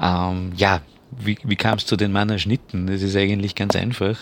Ähm, ja, wie, wie kam es zu den Mannerschnitten? Das ist eigentlich ganz einfach.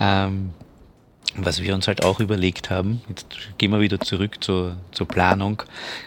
Ähm, was wir uns halt auch überlegt haben, jetzt gehen wir wieder zurück zur, zur Planung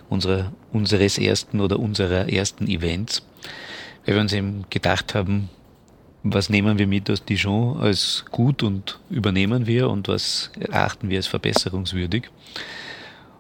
unserer, unseres ersten oder unserer ersten Events, weil wir uns eben gedacht haben, was nehmen wir mit aus Dijon als gut und übernehmen wir und was erachten wir als verbesserungswürdig.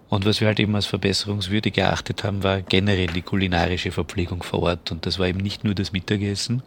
Und was wir halt eben als verbesserungswürdig erachtet haben, war generell die kulinarische Verpflegung vor Ort. Und das war eben nicht nur das Mittagessen,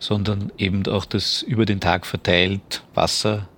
sondern eben auch das über den Tag verteilt Wasser,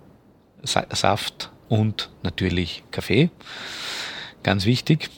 Saft und natürlich Kaffee. Ganz wichtig.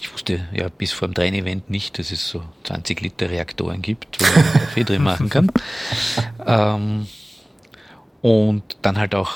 Ich wusste ja bis vor dem Train-Event nicht, dass es so 20 Liter Reaktoren gibt, wo man Kaffee drin machen kann. Ähm, und dann halt auch,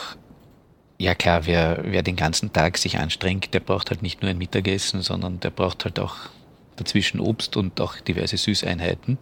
ja klar, wer, wer den ganzen Tag sich anstrengt, der braucht halt nicht nur ein Mittagessen, sondern der braucht halt auch dazwischen Obst und auch diverse Süßeinheiten.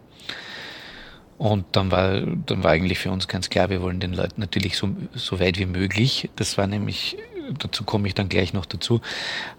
Und dann war, dann war eigentlich für uns ganz klar, wir wollen den Leuten natürlich so, so weit wie möglich, das war nämlich, dazu komme ich dann gleich noch dazu,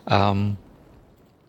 ähm,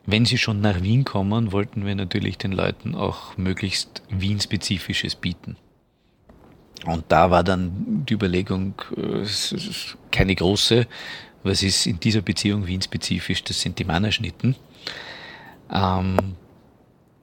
wenn sie schon nach Wien kommen, wollten wir natürlich den Leuten auch möglichst Wien-spezifisches bieten. Und da war dann die Überlegung, äh, keine große, was ist in dieser Beziehung Wien-spezifisch, das sind die Mannerschnitten. Ähm,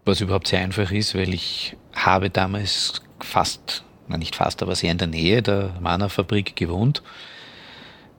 was überhaupt sehr einfach ist, weil ich habe damals fast, na nicht fast, aber sehr in der Nähe der Mannerfabrik gewohnt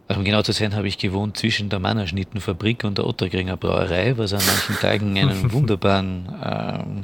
also um genau zu sein, habe ich gewohnt zwischen der Mannerschnittenfabrik und der Ottergringer Brauerei, was an manchen Tagen einen wunderbaren, ähm,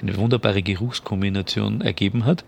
eine wunderbare Geruchskombination ergeben hat.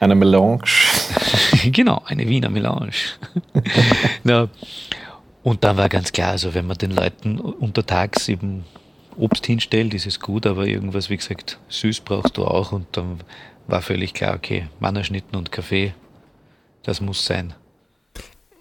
Eine Melange. genau, eine Wiener Melange. ja. Und dann war ganz klar, also wenn man den Leuten untertags eben Obst hinstellt, ist es gut, aber irgendwas, wie gesagt, süß brauchst du auch. Und dann war völlig klar, okay, Mannerschnitten und Kaffee, das muss sein.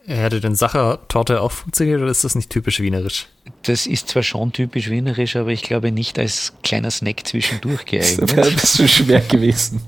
Hätte denn Sachertorte auch funktioniert oder ist das nicht typisch wienerisch? Das ist zwar schon typisch wienerisch, aber ich glaube nicht als kleiner Snack zwischendurch geeignet. Das wäre ein bisschen schwer gewesen.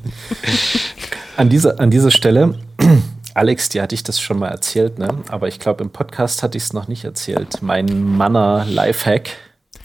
an, dieser, an dieser Stelle, Alex, dir hatte ich das schon mal erzählt, ne? aber ich glaube, im Podcast hatte ich es noch nicht erzählt. Mein Manner Lifehack.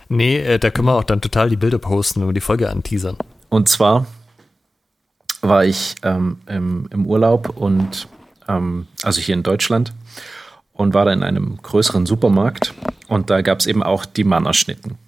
Nee, äh, da können wir auch dann total die Bilder posten und die Folge anteasern. Und zwar war ich ähm, im, im Urlaub und ähm, also hier in Deutschland und war da in einem größeren Supermarkt und da gab es eben auch die Mannerschnitten.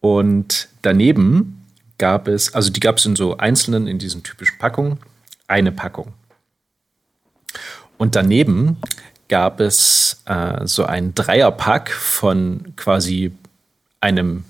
Und daneben gab es, also die gab es in so einzelnen, in diesen typischen Packungen, eine Packung. Und daneben gab es äh, so ein Dreierpack von quasi einem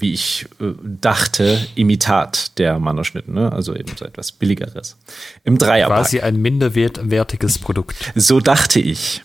wie ich äh, dachte, Imitat der Mannerschnitten, ne? also eben so etwas billigeres. Im Dreierpack. Quasi ein minderwertiges Produkt. So dachte ich.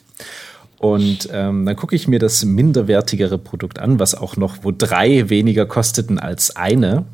Und ähm, dann gucke ich mir das minderwertigere Produkt an, was auch noch, wo drei weniger kosteten als eine.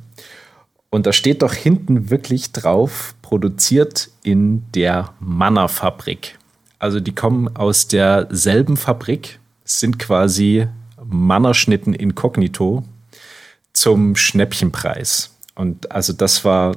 Und da steht doch hinten wirklich drauf, produziert in der Mannerfabrik. Also die kommen aus derselben Fabrik, sind quasi Mannerschnitten inkognito zum Schnäppchenpreis. Und also das war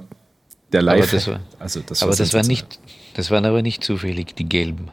der Live. Aber das war, also das aber war das war nicht, das waren aber nicht zufällig die gelben.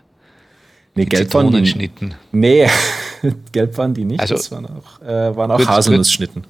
Nee, die gelb waren die, Nee, gelb waren die nicht. Also, das waren auch, äh, waren auch kurz, Haselnussschnitten.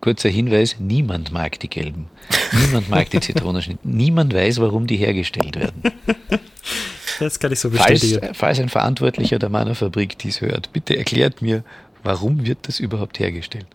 Kurzer Hinweis, niemand mag die gelben. Niemand mag die Zitronenschnitten. Niemand weiß, warum die hergestellt werden. Das kann ich so bestätigen. Falls, falls ein Verantwortlicher der Mannerfabrik dies hört, bitte erklärt mir, warum wird das überhaupt hergestellt?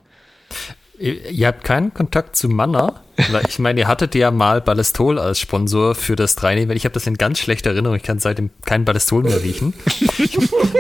Ihr habt keinen Kontakt zu Manna, weil ich meine, ihr hattet ja mal Ballistol als Sponsor für das 3 Ich habe das in ganz schlechter Erinnerung. Ich kann seitdem kein Ballistol mehr riechen. Ich,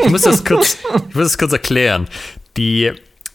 muss das kurz, ich muss das kurz erklären. Die,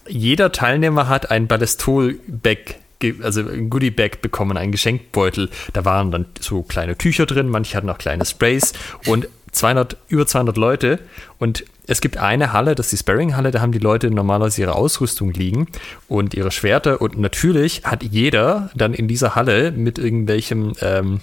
jeder Teilnehmer hat ein Ballistol-Bag also ein Goodie-Bag bekommen, einen Geschenkbeutel. Da waren dann so kleine Tücher drin, manche hatten auch kleine Sprays und 200, über 200 Leute. Und es gibt eine Halle, das ist die Sparring-Halle, da haben die Leute normalerweise ihre Ausrüstung liegen und ihre Schwerter. Und natürlich hat jeder dann in dieser Halle mit irgendwelchem ähm,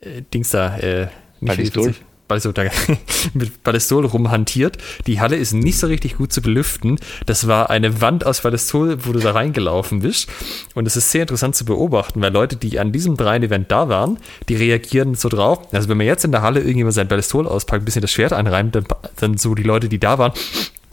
äh, Dings da, äh, nicht Ballistol, mit Ballistol rumhantiert. Die Halle ist nicht so richtig gut zu belüften. Das war eine Wand aus Ballistol, wo du da reingelaufen bist. Und es ist sehr interessant zu beobachten, weil Leute, die an diesem Dreien-Event da waren, die reagieren so drauf. Also wenn man jetzt in der Halle irgendjemand sein Ballistol auspackt, ein bisschen das Schwert einreimt, dann, dann so die Leute, die da waren,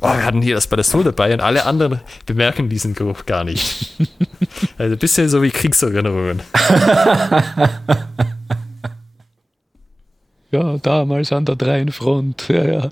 oh, wir hatten hier das Ballistol dabei und alle anderen bemerken diesen Geruch gar nicht. Also ein bisschen so wie Kriegserinnerungen. ja, damals an der Dreinfront. Ja, ja.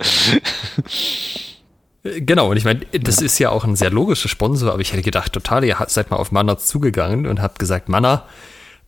Genau, und ich meine, das ist ja auch ein sehr logischer Sponsor, aber ich hätte gedacht, total, ihr seid mal auf Manna zugegangen und habt gesagt, Manna,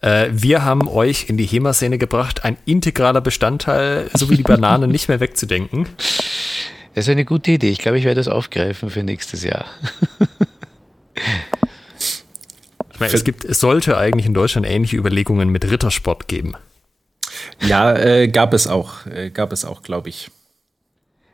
äh, wir haben euch in die HEMA-Szene gebracht, ein integraler Bestandteil, so wie die Bananen nicht mehr wegzudenken. Das ist eine gute Idee. Ich glaube, ich werde das aufgreifen für nächstes Jahr. Ich meine, es gibt, es sollte eigentlich in Deutschland ähnliche Überlegungen mit Rittersport geben. Ja, äh, gab es auch, äh, gab es auch, glaube ich.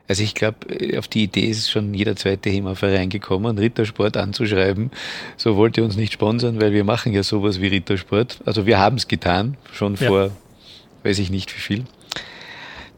Also ich glaube, äh, auf die Idee ist schon jeder zweite HEMA-Verein gekommen, Rittersport anzuschreiben. So wollt ihr uns nicht sponsern, weil wir machen ja sowas wie Rittersport. Also wir haben es getan, schon ja. vor, weiß ich nicht wie viel.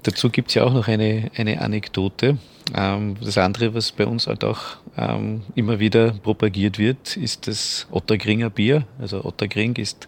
Dazu gibt es ja auch noch eine, eine Anekdote. Ähm, das andere, was bei uns halt auch ähm, immer wieder propagiert wird, ist das Ottergringer Bier. Also Ottergring ist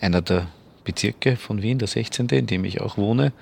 einer der Bezirke von Wien, der 16., in dem ich auch wohne.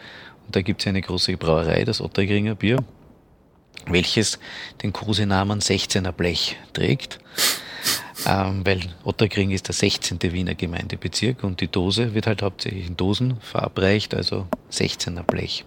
Und da gibt es eine große Brauerei, das Ottergringer Bier, welches den Kosenamen 16er Blech trägt. Ähm, weil Ottergring ist der 16. Wiener Gemeindebezirk und die Dose wird halt hauptsächlich in Dosen verabreicht, also 16er Blech.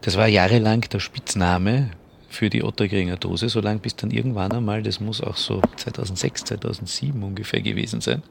Das war jahrelang der Spitzname für die Ottergringer Dose, solange bis dann irgendwann einmal, das muss auch so 2006, 2007 ungefähr gewesen sein,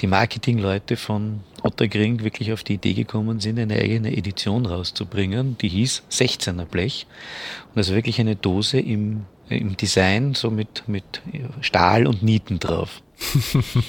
die Marketingleute von Ottergring wirklich auf die Idee gekommen sind, eine eigene Edition rauszubringen, die hieß 16er Blech. Und also wirklich eine Dose im, im Design, so mit, mit Stahl und Nieten drauf.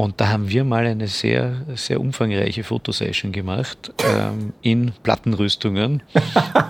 Und da haben wir mal eine sehr, sehr umfangreiche Fotosession gemacht ähm, in Plattenrüstungen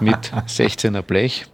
mit 16er Blech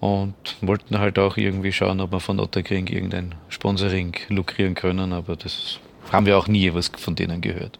und wollten halt auch irgendwie schauen, ob wir von Otterkring irgendein Sponsoring lukrieren können, aber das haben wir auch nie was von denen gehört.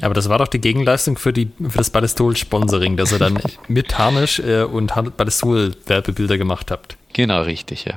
Aber das war doch die Gegenleistung für, die, für das Ballistol-Sponsoring, dass ihr dann mit Harnisch äh, und Ballistol-Werbebilder gemacht habt. Genau, richtig, ja.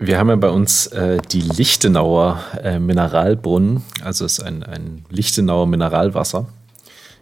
Wir haben ja bei uns äh, die Lichtenauer äh, Mineralbrunnen, also es ist ein, ein Lichtenauer Mineralwasser.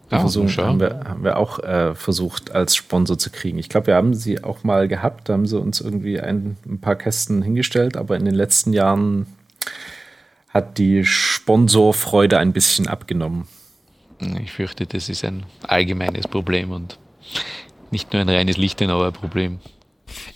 Wir ah, versuchen, haben, wir, haben wir auch äh, versucht, als Sponsor zu kriegen. Ich glaube, wir haben sie auch mal gehabt, da haben sie uns irgendwie ein, ein paar Kästen hingestellt, aber in den letzten Jahren hat die Sponsorfreude ein bisschen abgenommen. Ich fürchte, das ist ein allgemeines Problem und nicht nur ein reines Lichtenauer Problem.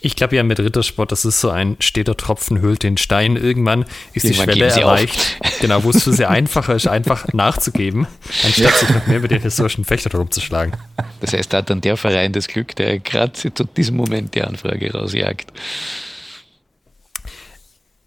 Ich glaube ja mit Rittersport, das ist so ein steter Tropfen hüllt den Stein. Irgendwann ist Irgendwann die Schwelle erreicht, genau, wo es für sie einfacher ist, einfach nachzugeben, anstatt sich noch mehr mit den historischen Fechtern rumzuschlagen. Das heißt, da hat dann der Verein das Glück, der gerade zu diesem Moment die Anfrage rausjagt.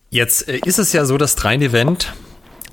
Jetzt äh, ist es ja so, das Drein-Event,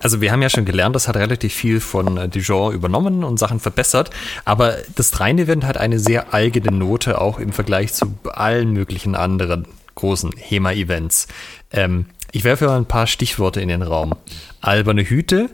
also wir haben ja schon gelernt, das hat relativ viel von äh, Dijon übernommen und Sachen verbessert, aber das Drein-Event hat eine sehr eigene Note, auch im Vergleich zu allen möglichen anderen großen HEMA-Events. Ähm, ich werfe mal ein paar Stichworte in den Raum. Alberne Hüte,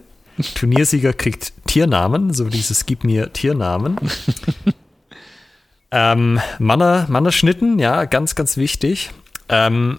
Turniersieger kriegt Tiernamen, so dieses Gib mir Tiernamen. ähm, Manner, Mannerschnitten, ja, ganz, ganz wichtig. Ähm,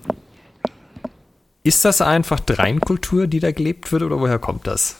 ist das einfach Dreinkultur, die da gelebt wird oder woher kommt das?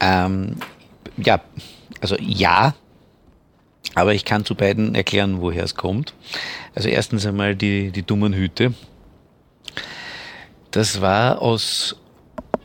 Ähm, ja, also ja, aber ich kann zu beiden erklären, woher es kommt. Also erstens einmal die, die dummen Hüte. Das war aus,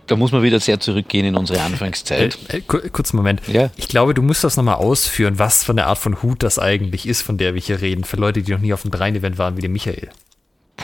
da muss man wieder sehr zurückgehen in unsere Anfangszeit. Äh, äh, kurz Moment. Ja. Ich glaube, du musst das nochmal ausführen, was für eine Art von Hut das eigentlich ist, von der wir hier reden, für Leute, die noch nie auf dem Drein-Event waren, wie der Michael.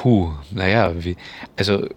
Puh, naja, also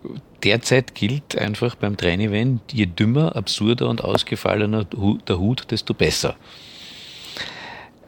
derzeit gilt einfach beim Train-Event, je dümmer, absurder und ausgefallener der Hut, desto besser.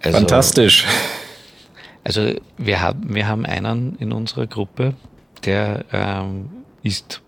Also, Fantastisch. Also wir haben, wir haben einen in unserer Gruppe, der ähm, ist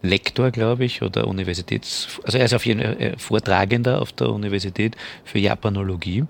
Lektor, glaube ich, oder Universitäts... Also er ist auf jeden Fall Vortragender auf der Universität für Japanologie.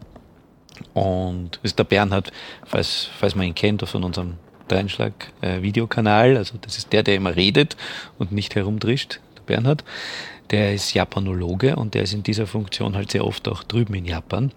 Und ist der Bernhard, falls, falls man ihn kennt, von unserem Dreinschlag äh, Videokanal, also das ist der, der immer redet und nicht herumdrischt, der Bernhard. Der ist Japanologe und der ist in dieser Funktion halt sehr oft auch drüben in Japan.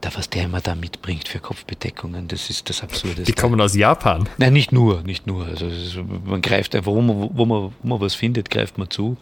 Da, was der immer da mitbringt für Kopfbedeckungen, das ist das Absurde. Die kommen aus Japan? Nein, nicht nur, nicht nur. Also ist, man greift einfach, wo man, wo, man, wo man was findet, greift man zu.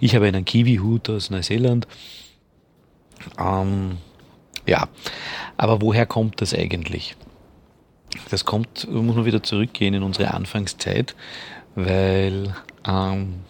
Ich habe einen Kiwi-Hut aus Neuseeland. Ähm, ja, aber woher kommt das eigentlich? Das kommt, muss man wieder zurückgehen in unsere Anfangszeit, weil, ähm,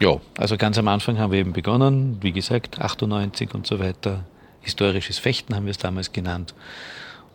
ja, also ganz am Anfang haben wir eben begonnen, wie gesagt, 98 und so weiter. Historisches Fechten haben wir es damals genannt.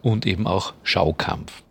Und eben auch Schaukampf.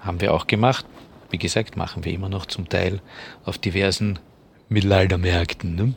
Haben wir auch gemacht. Wie gesagt, machen wir immer noch zum Teil auf diversen Mittelaltermärkten. Ne?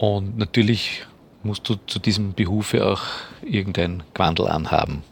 Und natürlich musst du zu diesem Behufe auch irgendein Quandel anhaben.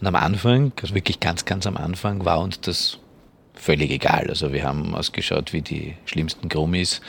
Und am Anfang, also wirklich ganz, ganz am Anfang, war uns das völlig egal. Also wir haben ausgeschaut wie die schlimmsten Grummis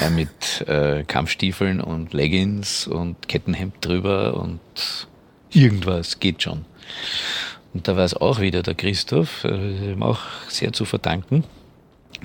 äh, mit äh, Kampfstiefeln und Leggings und Kettenhemd drüber und irgendwas geht schon. Und da war es auch wieder der Christoph, äh, auch sehr zu verdanken,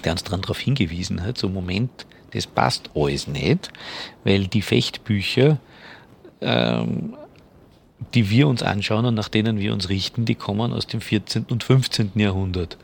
der uns dann darauf hingewiesen hat, so Moment, das passt alles nicht, weil die Fechtbücher ähm, die wir uns anschauen und nach denen wir uns richten, die kommen aus dem 14. und 15. Jahrhundert.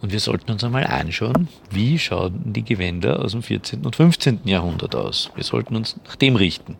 Und wir sollten uns einmal anschauen, wie schauen die Gewänder aus dem 14. und 15. Jahrhundert aus. Wir sollten uns nach dem richten.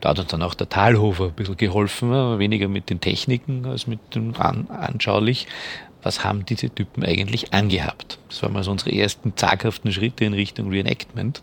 Da hat uns dann auch der Talhofer ein bisschen geholfen, aber weniger mit den Techniken als mit dem An anschaulich. Was haben diese Typen eigentlich angehabt? Das waren mal so unsere ersten zaghaften Schritte in Richtung Reenactment.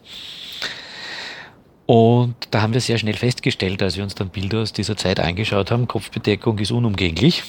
Und da haben wir sehr schnell festgestellt, als wir uns dann Bilder aus dieser Zeit angeschaut haben, Kopfbedeckung ist unumgänglich.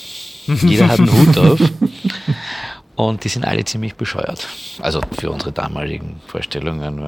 Jeder hat einen Hut auf. Und die sind alle ziemlich bescheuert. Also für unsere damaligen Vorstellungen.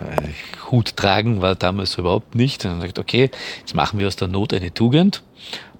Äh, Hut tragen war damals überhaupt nicht. Und dann sagt, okay, jetzt machen wir aus der Not eine Tugend.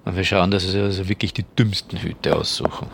Und wir schauen, dass wir also wirklich die dümmsten Hüte aussuchen.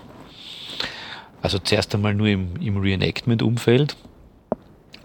Also zuerst einmal nur im, im Reenactment-Umfeld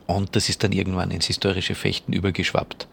Und das ist dann irgendwann ins historische Fechten übergeschwappt.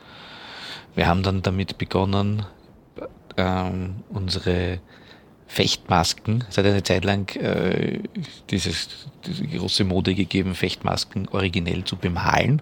Wir haben dann damit begonnen, ähm, unsere Fechtmasken, es hat eine Zeit lang äh, dieses, diese große Mode gegeben, Fechtmasken originell zu bemalen.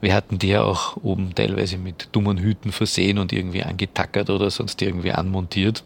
Wir hatten die ja auch oben teilweise mit dummen Hüten versehen und irgendwie angetackert oder sonst irgendwie anmontiert.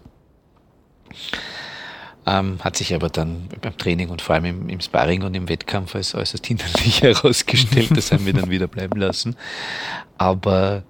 Ähm, hat sich aber dann beim Training und vor allem im, im Sparring und im Wettkampf als äußerst hinderlich herausgestellt. Das haben wir dann wieder bleiben lassen. Aber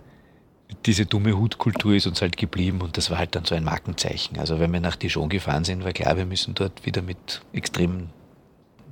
diese dumme Hutkultur ist uns halt geblieben und das war halt dann so ein Markenzeichen. Also wenn wir nach Dijon gefahren sind, war klar, wir müssen dort wieder mit extrem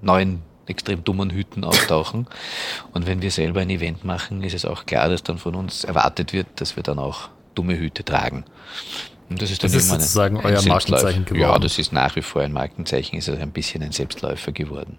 neuen, extrem dummen Hüten auftauchen. Und wenn wir selber ein Event machen, ist es auch klar, dass dann von uns erwartet wird, dass wir dann auch dumme Hüte tragen. Und das ist dann das ist sozusagen ein euer Markenzeichen geworden. Ja, das ist nach wie vor ein Markenzeichen, ist also ein bisschen ein Selbstläufer geworden.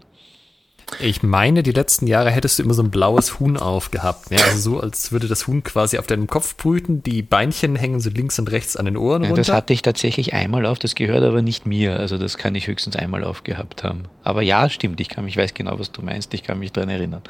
Ich meine, die letzten Jahre hättest du immer so ein blaues Huhn aufgehabt. Ja, also so, als würde das Huhn quasi auf deinem Kopf brüten. Die Beinchen hängen so links und rechts an den Ohren ja, runter. Das hatte ich tatsächlich einmal auf. Das gehört aber nicht mir. Also das kann ich höchstens einmal aufgehabt haben. Aber ja, stimmt. Ich kann mich, weiß genau, was du meinst. Ich kann mich daran erinnern.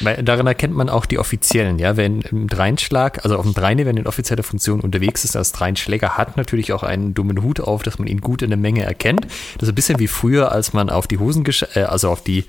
Weil daran erkennt man auch die Offiziellen. Ja, wenn im Dreinschlag, also auf dem Dreine, wenn in offizieller Funktion unterwegs ist, als Dreinschläger hat natürlich auch einen dummen Hut auf, dass man ihn gut in der Menge erkennt. Das ist ein bisschen wie früher, als man auf die Hosen, äh, also auf die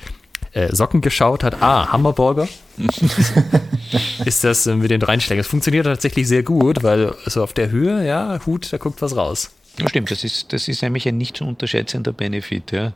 äh, Socken geschaut hat, ah, Hammerburger. ist das äh, mit den Reinschlägen. Es funktioniert tatsächlich sehr gut, weil so auf der Höhe, ja, Hut, da guckt was raus. Ja, stimmt, das ist, das ist nämlich ein nicht zu unterschätzender Benefit, ja.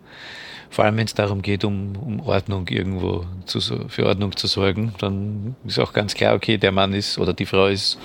Vor allem, wenn es darum geht, um, um Ordnung irgendwo zu, für Ordnung zu sorgen, dann ist auch ganz klar, okay, der Mann ist oder die Frau ist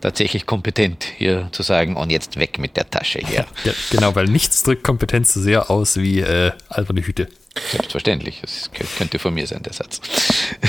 tatsächlich kompetent, hier zu sagen, und jetzt weg mit der Tasche hier. Ja, genau, weil nichts drückt Kompetenz so sehr aus wie äh, alberne Hüte. Selbstverständlich, das könnte von mir sein, der Satz.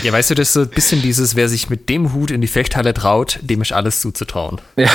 Ja, weißt du, das ist so ein bisschen dieses, wer sich mit dem Hut in die Fechthalle traut, dem ist alles zuzutrauen. Ja.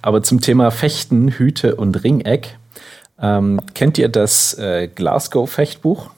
Aber zum Thema Fechten, Hüte und Ringeck, ähm, kennt ihr das äh, Glasgow-Fechtbuch?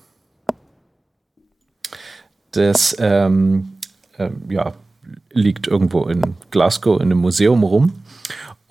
Das ähm, äh, ja, liegt irgendwo in Glasgow in einem Museum rum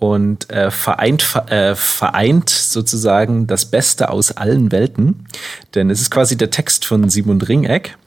und äh, vereint, äh, vereint sozusagen das Beste aus allen Welten. Denn es ist quasi der Text von Simon Ringeck.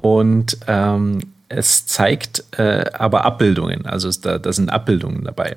Und ähm, es zeigt äh, aber Abbildungen, also da, da sind Abbildungen dabei.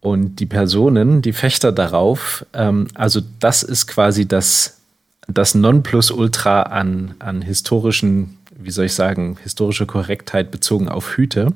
Und die Personen, die Fechter darauf, ähm, also das ist quasi das, das Nonplusultra an, an historischen, wie soll ich sagen, historische Korrektheit bezogen auf Hüte.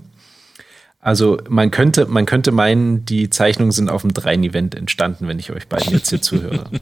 Also man könnte, man könnte meinen, die Zeichnungen sind auf dem Drein-Event entstanden, wenn ich euch beiden jetzt hier zuhöre.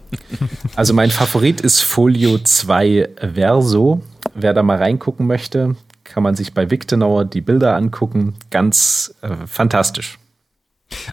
Also mein Favorit ist Folio 2 Verso. Wer da mal reingucken möchte, kann man sich bei Victenauer die Bilder angucken. Ganz äh, fantastisch.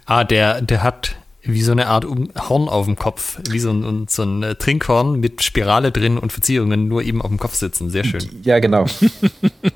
Ah, der, der hat wie so eine Art Horn auf dem Kopf, wie so ein, so ein äh, Trinkhorn mit Spirale drin und Verzierungen nur eben auf dem Kopf sitzen. Sehr schön. Ja, genau.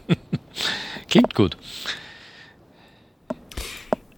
Klingt gut.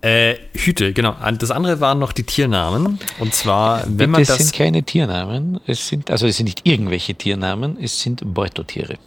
Äh, Hüte, genau. Das andere waren noch die Tiernamen. Und zwar, wenn man das. Es sind keine Tiernamen. Es sind, also es sind nicht irgendwelche Tiernamen. Es sind Beuteltiere.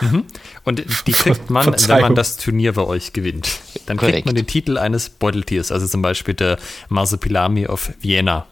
Mhm. Und die kriegt man, wenn man das Turnier bei euch gewinnt. Dann Korrekt. kriegt man den Titel eines Beuteltiers. Also zum Beispiel der Marsupilami of Vienna.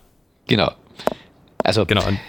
Genau. Also. Genau. Und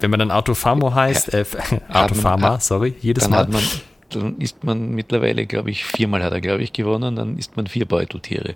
wenn man dann Arthur Famo heißt, äh, Arthur Farmer, sorry, jedes Mal. Hat man dann isst man mittlerweile, glaube ich, viermal hat er, glaube ich, gewonnen, dann isst man vier Beuteltiere.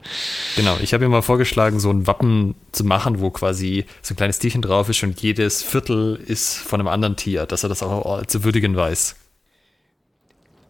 Genau, ich habe ihm mal vorgeschlagen, so ein Wappen zu machen, wo quasi so ein kleines Tierchen drauf ist und jedes Viertel ist von einem anderen Tier, dass er das auch zu würdigen weiß.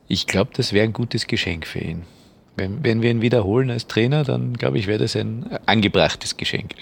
Ich glaube, das wäre ein gutes Geschenk für ihn. Wenn, wenn wir ihn wiederholen als Trainer, dann glaube ich, wäre das ein angebrachtes Geschenk.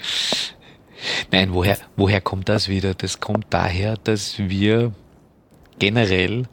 Nein, woher, woher kommt das wieder? Das kommt daher, dass wir generell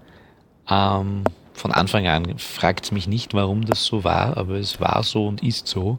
ähm, von Anfang an fragt mich nicht, warum das so war, aber es war so und ist so.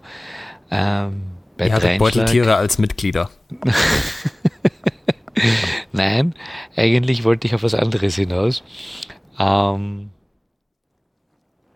Ähm, bei Ihr hattet Beuteltiere als Mitglieder. Nein, eigentlich wollte ich auf was anderes hinaus. Ähm,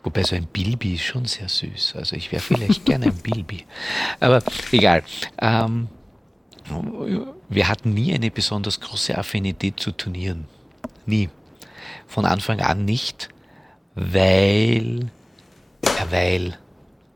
wobei so ein Bilby ist schon sehr süß. Also ich wäre vielleicht gerne ein Bilby. Aber egal. Ähm, wir hatten nie eine besonders große Affinität zu Turnieren. Nie. Von Anfang an nicht weil, ja, weil,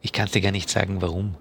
ich kann dir gar nicht sagen, warum.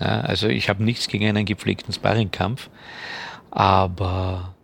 Ja, also ich habe nichts gegen einen gepflegten Sparringkampf, aber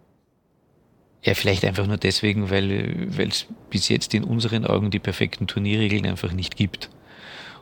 Ja, vielleicht einfach nur deswegen, weil es bis jetzt in unseren Augen die perfekten Turnierregeln einfach nicht gibt.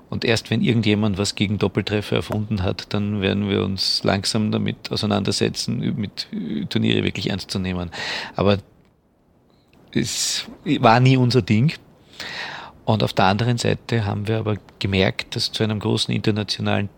Und erst wenn irgendjemand was gegen Doppeltreffer erfunden hat, dann werden wir uns langsam damit auseinandersetzen, mit Turniere wirklich ernst zu nehmen. Aber es war nie unser Ding. Und auf der anderen Seite haben wir aber gemerkt, dass zu einem großen internationalen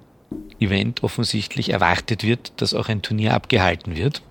Event offensichtlich erwartet wird, dass auch ein Turnier abgehalten wird.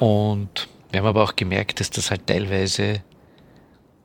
Und wir haben aber auch gemerkt, dass das halt teilweise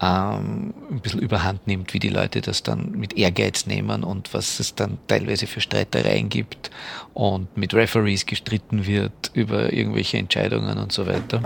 ähm, ein bisschen überhand nimmt, wie die Leute das dann mit Ehrgeiz nehmen und was es dann teilweise für Streitereien gibt und mit Referees gestritten wird über irgendwelche Entscheidungen und so weiter.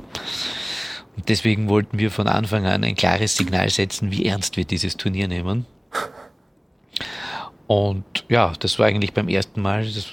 Und deswegen wollten wir von Anfang an ein klares Signal setzen, wie ernst wir dieses Turnier nehmen. Und ja, das war eigentlich beim ersten Mal das,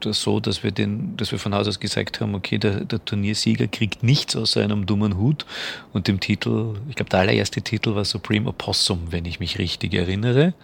das so, dass wir, den, dass wir von Haus aus gesagt haben, okay, der, der Turniersieger kriegt nichts außer einem dummen Hut und dem Titel, ich glaube, der allererste Titel war Supreme Opossum, wenn ich mich richtig erinnere.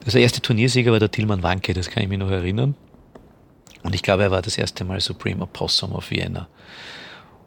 Also der erste Turniersieger war der Tilman Wanke, das kann ich mich noch erinnern. Und ich glaube, er war das erste Mal Supreme Opossum auf Vienna.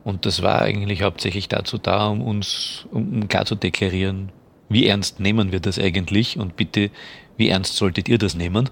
Und das war eigentlich hauptsächlich dazu da, um uns, um klar zu deklarieren, wie ernst nehmen wir das eigentlich und bitte, wie ernst solltet ihr das nehmen?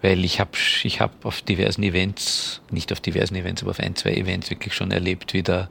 Weil ich habe ich hab auf diversen Events, nicht auf diversen Events, aber auf ein, zwei Events wirklich schon erlebt, wie da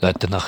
Leute nach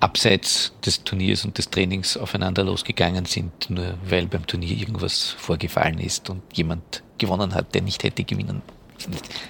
abseits des Turniers und des Trainings aufeinander losgegangen sind, nur weil beim Turnier irgendwas vorgefallen ist und jemand gewonnen hat, der nicht hätte gewinnen.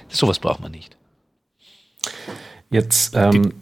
Sowas braucht man nicht. Jetzt ähm,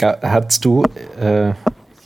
hast du, äh,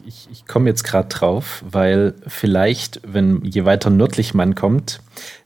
ich, ich komme jetzt gerade drauf, weil vielleicht, wenn je weiter nördlich man kommt,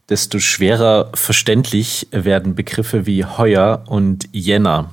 desto schwerer verständlich werden Begriffe wie Heuer und Jänner.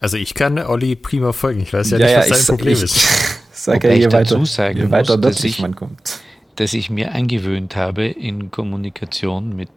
Also ich kann Olli prima folgen. Ich weiß ja, ja nicht, was ja, sein Problem ich, ist. Sag ja, je weiter, sagen je weiter muss, nördlich ich, man kommt. Dass ich mir angewöhnt habe, in Kommunikation mit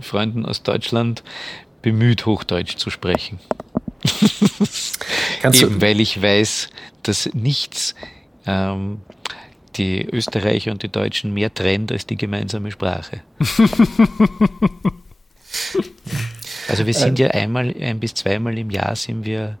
Freunden aus Deutschland bemüht, Hochdeutsch zu sprechen. Eben weil ich weiß, dass nichts ähm, die Österreicher und die Deutschen mehr trennt als die gemeinsame Sprache. also wir sind ja einmal, ein bis zweimal im Jahr sind wir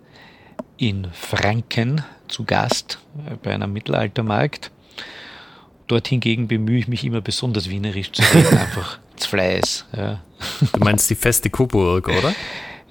in Franken zu Gast äh, bei einem Mittelaltermarkt. Dort hingegen bemühe ich mich immer besonders wienerisch zu reden, einfach Fleiß. Ja. Du meinst die feste Coburg, oder?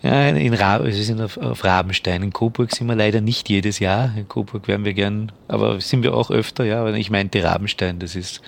Ja, in Ra wir sind auf, auf Rabenstein. In Coburg sind wir leider nicht jedes Jahr. In Coburg wären wir gern, aber sind wir auch öfter, ja. Aber ich meinte Rabenstein, das ist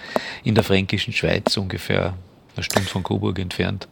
in der fränkischen Schweiz ungefähr eine Stunde von Coburg entfernt.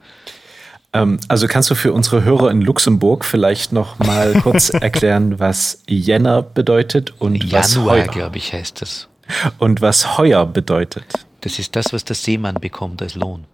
Ähm, also kannst du für unsere Hörer in Luxemburg vielleicht noch mal kurz erklären, was Jänner bedeutet und Januar, was Heuer, glaube ich, heißt das. Und was Heuer bedeutet. Das ist das, was der Seemann bekommt als Lohn.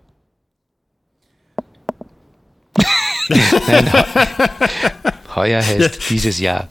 Nein, heuer heißt dieses Jahr,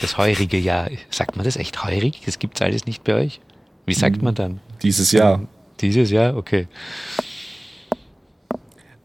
das heurige Jahr. Sagt man das echt heurig? Das gibt es alles nicht bei euch? Wie sagt man dann? Dieses Jahr. Dieses Jahr, okay.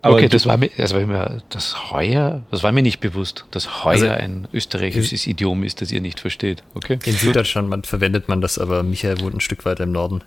Aber okay, das war, mir, das war mir, das Heuer, das war mir nicht bewusst, dass Heuer also, ein österreichisches Idiom ist, das ihr nicht versteht. Okay. In Süddeutschland verwendet man das, aber Michael wohnt ein Stück weiter im Norden.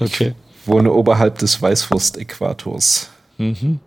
Okay. Wohne oberhalb des Weißwurst-Äquators. Mhm.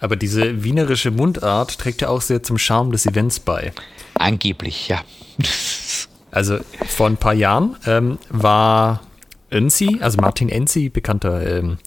Aber diese wienerische Mundart trägt ja auch sehr zum Charme des Events bei. Angeblich, ja. Also vor ein paar Jahren ähm, war Enzi, also Martin Enzi, bekannter, ähm,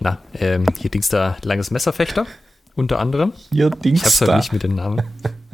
na, ähm, hier Dings da, langes Messerfechter, unter anderem. Hier Dings Ich hab's halt nicht mit den Namen.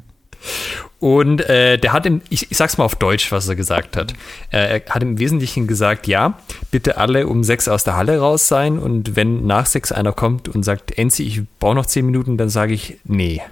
Und äh, der hat, im, ich, ich sag's mal auf Deutsch, was er gesagt hat. Äh, er hat im Wesentlichen gesagt, ja, bitte alle um sechs aus der Halle raus sein und wenn nach sechs einer kommt und sagt, Enzi, ich brauche noch zehn Minuten, dann sage ich, nee.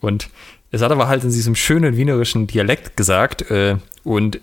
Und es hat aber halt in diesem schönen wienerischen Dialekt gesagt äh, und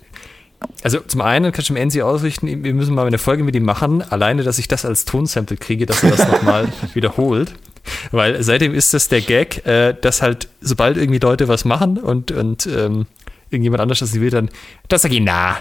also zum einen kannst du dem Enzi ausrichten, wir müssen mal eine Folge mit ihm machen, alleine, dass ich das als Tonsample kriege, dass er das nochmal wiederholt. Weil seitdem ist das der Gag, äh, dass halt, sobald irgendwie Leute was machen und, und ähm, irgendjemand anders das will, dann, das sag ich na.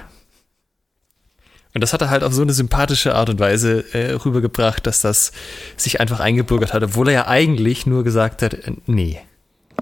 Und das hat er halt auf so eine sympathische Art und Weise äh, rübergebracht, dass das sich einfach eingebürgert hat, obwohl er ja eigentlich nur gesagt hat, äh, nee.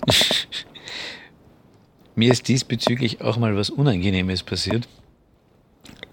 Mir ist diesbezüglich auch mal was Unangenehmes passiert.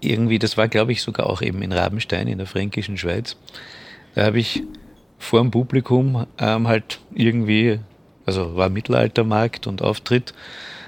Irgendwie, das war, glaube ich, sogar auch eben in Rabenstein in der fränkischen Schweiz. Da habe ich vor dem Publikum ähm, halt irgendwie Also war Mittelaltermarkt und Auftritt.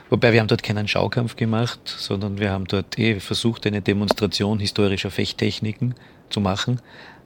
Wobei wir haben dort keinen Schaukampf gemacht, sondern wir haben dort eh versucht, eine Demonstration historischer Fechttechniken zu machen,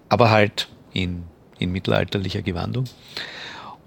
aber halt in, in mittelalterlicher Gewandung.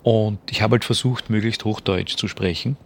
Und ich habe halt versucht, möglichst Hochdeutsch zu sprechen.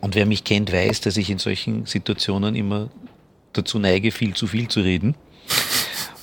Und wer mich kennt, weiß, dass ich in solchen Situationen immer dazu neige, viel zu viel zu reden.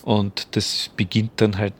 Und das beginnt dann halt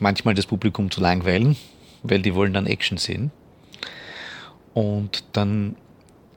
manchmal das Publikum zu langweilen, weil die wollen dann Action sehen. Und dann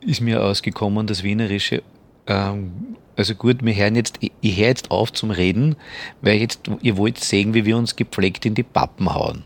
ist mir ausgekommen, das Wienerische, ähm, also gut, wir hören jetzt, ich höre jetzt auf zum Reden, weil jetzt, ihr wollt sehen, wie wir uns gepflegt in die Pappen hauen.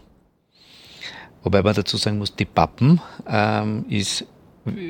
Wobei man dazu sagen muss, die Pappen ähm, ist,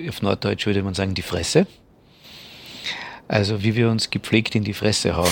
auf Norddeutsch würde man sagen, die Fresse. Also wie wir uns gepflegt in die Fresse hauen.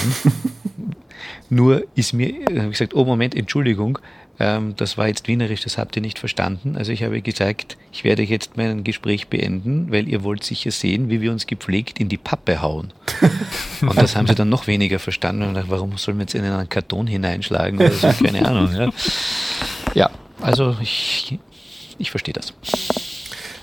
Nur ist mir, habe ich gesagt, oh Moment, Entschuldigung, ähm, das war jetzt wienerisch, das habt ihr nicht verstanden. Also ich habe gesagt, ich werde jetzt mein Gespräch beenden, weil ihr wollt sicher sehen, wie wir uns gepflegt in die Pappe hauen. Und das haben sie dann noch weniger verstanden. Und gedacht, warum sollen wir jetzt in einen Karton hineinschlagen oder so? Keine Ahnung. Ja, ja also ich, ich verstehe das.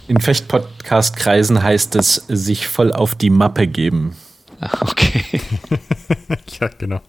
In Fecht-Podcast-Kreisen heißt es, sich voll auf die Mappe geben. Ach, okay. ja, genau.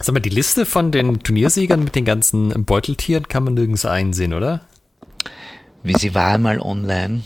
Sag mal, die Liste von den Turniersiegern mit den ganzen Beuteltieren kann man nirgends einsehen, oder? Wie sie war mal online.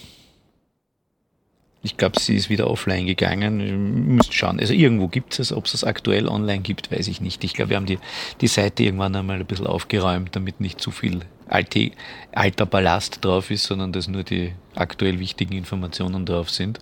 Ich glaube, sie ist wieder offline gegangen. Ihr müsst schauen. Also irgendwo gibt es es. Ob es es aktuell online gibt, weiß ich nicht. Ich glaube, wir haben die, die Seite irgendwann einmal ein bisschen aufgeräumt, damit nicht zu viel alte, alter Ballast drauf ist, sondern dass nur die aktuell wichtigen Informationen drauf sind.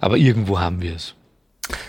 Aber irgendwo haben wir es.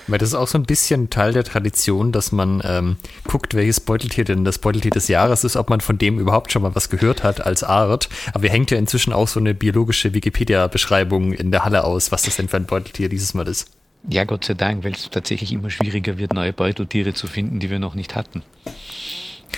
Weil das ist auch so ein bisschen Teil der Tradition, dass man ähm, guckt, welches Beuteltier denn das Beuteltier des Jahres ist, ob man von dem überhaupt schon mal was gehört hat als Art. Aber wir hängt ja inzwischen auch so eine biologische Wikipedia-Beschreibung in der Halle aus, was das denn für ein Beuteltier dieses Mal ist. Ja, Gott sei Dank, weil es tatsächlich immer schwieriger wird, neue Beuteltiere zu finden, die wir noch nicht hatten.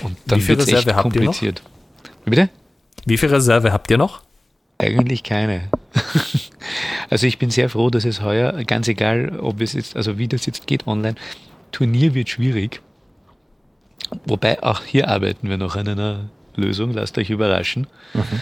Und dann wird es echt kompliziert. Wie bitte? Wie viel Reserve habt ihr noch? Eigentlich keine. also ich bin sehr froh, dass es heuer, ganz egal, ob es jetzt, also wie das jetzt geht online, Turnier wird schwierig. Wobei auch hier arbeiten wir noch an einer Lösung, lasst euch überraschen. Mhm.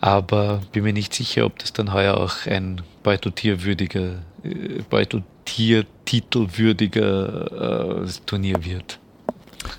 Aber bin mir nicht sicher, ob das dann heuer auch ein Beuteltierwürdiger, äh, Beuteltiertitelwürdiger äh, Turnier wird.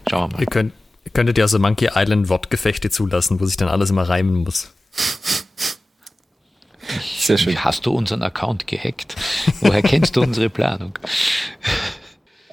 Schauen wir mal. Ihr, könnt, ihr könntet ja so Monkey Island Wortgefechte zulassen, wo sich dann alles immer reimen muss. Sehr schön. Wie hast du unseren Account gehackt? Woher kennst du unsere Planung?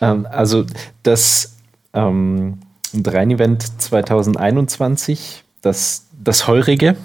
Ähm, also das ähm, Rhein-Event 2021, das, das Heurige,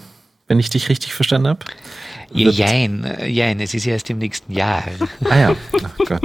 wenn ich dich richtig verstanden habe. Jein, jein, es ist ja erst im nächsten Jahr. Ah ja, oh Gott.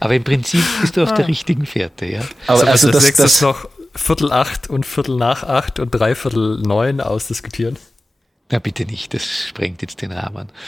Aber im Prinzip bist du auf der richtigen Fährte, ja. Aber also, also das, das, das noch Viertel acht und Viertel nach acht und Dreiviertel neun ausdiskutieren. Na bitte nicht, das sprengt jetzt den Rahmen.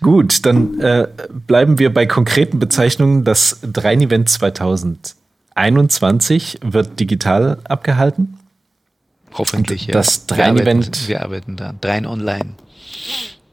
Gut, dann äh, bleiben wir bei konkreten Bezeichnungen. Das Drein-Event 2021 wird digital abgehalten. Hoffentlich, ja. Das Drein-Event. Wir, arbeiten da. Drein online.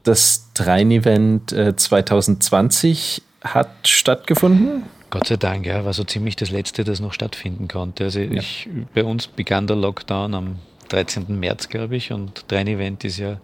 Das Drein-Event äh, 2020 hat stattgefunden. Gott sei Dank, ja, war so ziemlich das letzte, das noch stattfinden konnte. Also ja. ich, bei uns begann der Lockdown am 13. März, glaube ich, und Train Event ist ja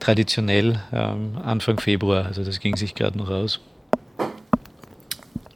traditionell ähm, Anfang Februar, also das ging sich gerade noch aus.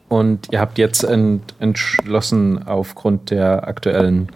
Und ihr habt jetzt ent entschlossen, aufgrund der aktuellen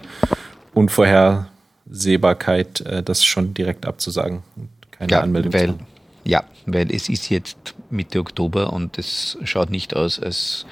Unvorhersehbarkeit, äh, das schon direkt abzusagen und keine ja, Anmeldung weil, Ja, weil es ist jetzt Mitte Oktober und es schaut nicht aus, als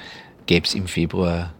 gäbe es im Februar,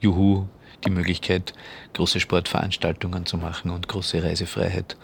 juhu, die Möglichkeit, große Sportveranstaltungen zu machen und große Reisefreiheit.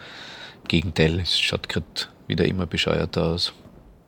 Im Gegenteil, es schaut gerade wieder immer bescheuerter aus.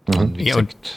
Mhm. Und wie ja, gesagt,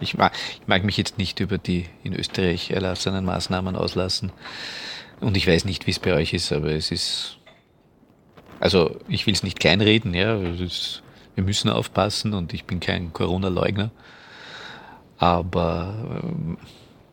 ich mag, ich mag mich jetzt nicht über die in Österreich erlassenen Maßnahmen auslassen. Und ich weiß nicht, wie es bei euch ist, aber es ist, also ich will es nicht kleinreden, ja, ist, wir müssen aufpassen und ich bin kein Corona-Leugner. Aber ähm,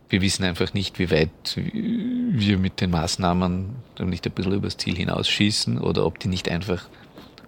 wir wissen einfach nicht, wie weit wir mit den Maßnahmen nicht ein bisschen übers Ziel hinausschießen oder ob die nicht einfach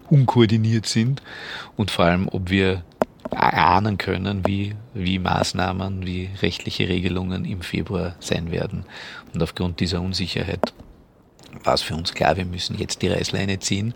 unkoordiniert sind und vor allem, ob wir erahnen können, wie, wie Maßnahmen, wie rechtliche Regelungen im Februar sein werden. Und aufgrund dieser Unsicherheit war es für uns klar, wir müssen jetzt die Reißleine ziehen.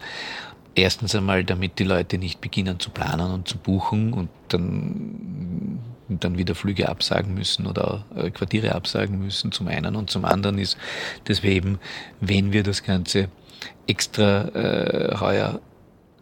Erstens einmal, damit die Leute nicht beginnen zu planen und zu buchen und dann, dann wieder Flüge absagen müssen oder äh, Quartiere absagen müssen, zum einen. Und zum anderen ist, dass wir eben, wenn wir das Ganze extra äh, heuer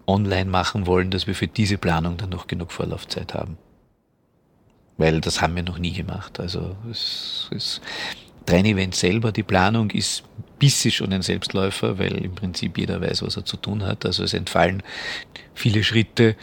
online machen wollen, dass wir für diese Planung dann noch genug Vorlaufzeit haben. Weil das haben wir noch nie gemacht. Also es, es Train-Event selber, die Planung ist bisschen schon ein Selbstläufer, weil im Prinzip jeder weiß, was er zu tun hat. Also es entfallen viele Schritte,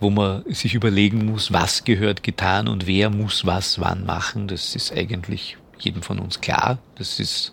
wo man sich überlegen muss, was gehört getan und wer muss was wann machen. Das ist eigentlich jedem von uns klar. Das ist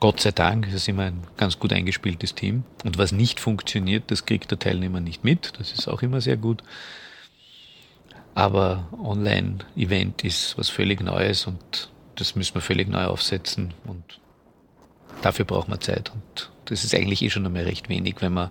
Gott sei Dank, das ist immer ein ganz gut eingespieltes Team. Und was nicht funktioniert, das kriegt der Teilnehmer nicht mit. Das ist auch immer sehr gut. Aber Online-Event ist was völlig Neues und das müssen wir völlig neu aufsetzen und dafür braucht man Zeit. Und das ist eigentlich eh schon einmal recht wenig, wenn wir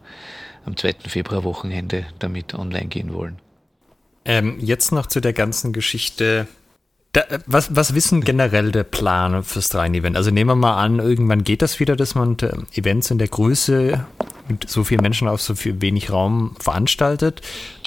am 2. Februar-Wochenende damit online gehen wollen. Ähm, jetzt noch zu der ganzen Geschichte. Da, was, was wissen generell der Plan fürs Rhein-Event? Also nehmen wir mal an, irgendwann geht das wieder, dass man äh, Events in der Größe mit so vielen Menschen auf so viel wenig Raum veranstaltet.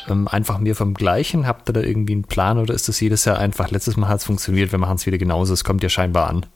Ähm, einfach mehr vom Gleichen. Habt ihr da irgendwie einen Plan oder ist das jedes Jahr einfach, letztes Mal hat es funktioniert, wir machen es wieder genauso, es kommt ja scheinbar an?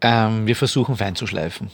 Ähm, wir versuchen fein zu schleifen.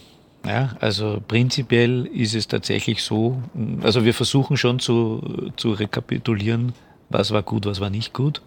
Ja, also prinzipiell ist es tatsächlich so, also wir versuchen schon zu, zu rekapitulieren, was war gut, was war nicht gut.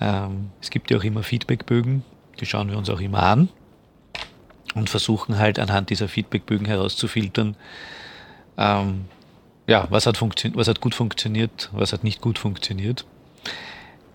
Ähm, es gibt ja auch immer Feedbackbögen, die schauen wir uns auch immer an und versuchen halt anhand dieser Feedbackbögen herauszufiltern, ähm, ja, was hat, was hat gut funktioniert, was hat nicht gut funktioniert.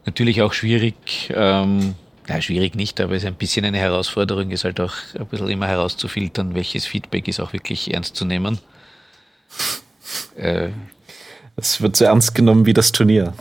Natürlich auch schwierig, ähm, ja, schwierig nicht, aber es ist ein bisschen eine Herausforderung, ist halt auch ein bisschen immer herauszufiltern, welches Feedback ist auch wirklich ernst zu nehmen. Äh, es wird so ernst genommen wie das Turnier.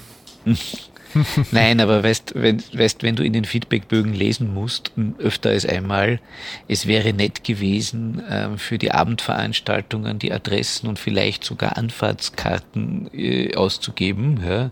Nein, aber weißt, wenn, weißt, wenn du in den Feedbackbögen lesen musst, öfter als einmal, es wäre nett gewesen, ähm, für die Abendveranstaltungen die Adressen und vielleicht sogar Anfahrtskarten äh, auszugeben. Ja.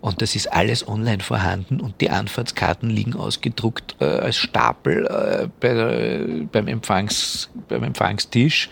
Und das ist alles online vorhanden und die Anfahrtskarten liegen ausgedruckt äh, als Stapel äh, bei, beim, Empfangs, beim Empfangstisch.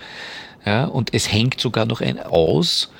Ja, und es hängt sogar noch ein aus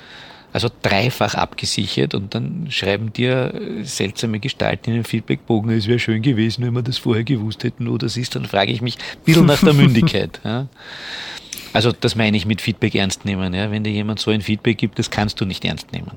also dreifach abgesichert und dann schreiben dir äh, seltsame Gestalten in den Feedbackbogen, es wäre schön gewesen, wenn wir das vorher gewusst hätten, wo das ist, dann frage ich mich ein bisschen nach der Mündigkeit. Ja. Also das meine ich mit Feedback ernst nehmen. Ja. Wenn dir jemand so ein Feedback gibt, das kannst du nicht ernst nehmen.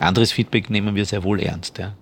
Anderes Feedback nehmen wir sehr wohl ernst. Ja.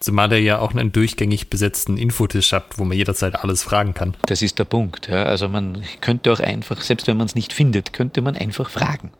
Zumal er ja auch einen durchgängig besetzten Infotisch hat, wo man jederzeit alles fragen kann. Das ist der Punkt. Ja. Also man könnte auch einfach, selbst wenn man es nicht findet, könnte man einfach fragen.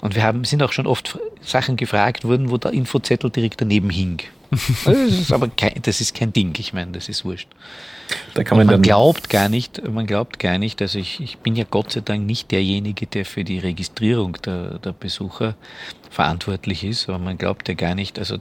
Und wir haben, sind auch schon oft Sachen gefragt worden, wo der Infozettel direkt daneben hing. Das ist aber kein, das ist kein Ding, ich meine, das ist wurscht. Da kann man, man glaubt gar nicht, man glaubt gar nicht, also ich, ich bin ja Gott sei Dank nicht derjenige, der für die Registrierung der, der Besucher verantwortlich ist, aber man glaubt ja gar nicht, also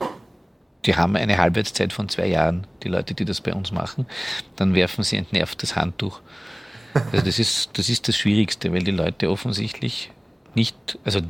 die haben eine Halbwertszeit von zwei Jahren, die Leute, die das bei uns machen, dann werfen sie entnervt das Handtuch. Also das ist, das ist das Schwierigste, weil die Leute offensichtlich nicht, also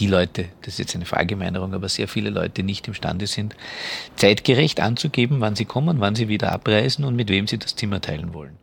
die Leute, das ist jetzt eine Verallgemeinerung, aber sehr viele Leute nicht imstande sind, zeitgerecht anzugeben, wann sie kommen, wann sie wieder abreisen und mit wem sie das Zimmer teilen wollen.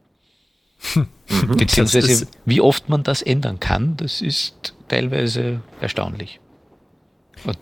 Mhm. Beziehungsweise, wie oft man das ändern kann, das ist teilweise erstaunlich.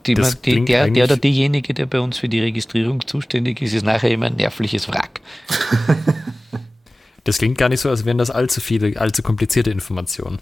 Die, die, der, der oder diejenige, der bei uns für die Registrierung zuständig ist, ist nachher immer ein nervliches Wrack. Das klingt gar nicht so, als wären das allzu viele, allzu komplizierte Informationen.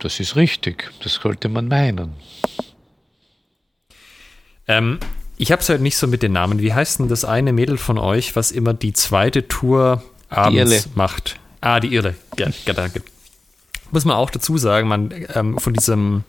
Das ist richtig. Das sollte man meinen. Ähm, ich habe es halt nicht so mit den Namen. Wie heißt denn das eine Mädel von euch, was immer die zweite Tour abends macht? Ah, die Irle. Ja, ja, danke. Muss man auch dazu sagen, man ähm, von diesem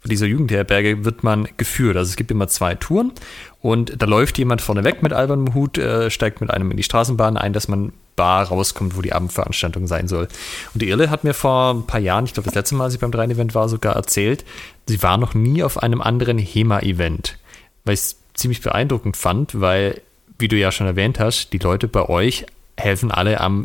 von dieser Jugendherberge wird man geführt. Also es gibt immer zwei Touren und da läuft jemand vorne weg mit albernem Hut, äh, steigt mit einem in die Straßenbahn ein, dass man bar rauskommt, wo die Abendveranstaltung sein soll. Und die Irle hat mir vor ein paar Jahren, ich glaube das letzte Mal, als ich beim Dreien-Event war, sogar erzählt, sie war noch nie auf einem anderen HEMA-Event. Weil ich es ziemlich beeindruckend fand, weil, wie du ja schon erwähnt hast, die Leute bei euch helfen alle am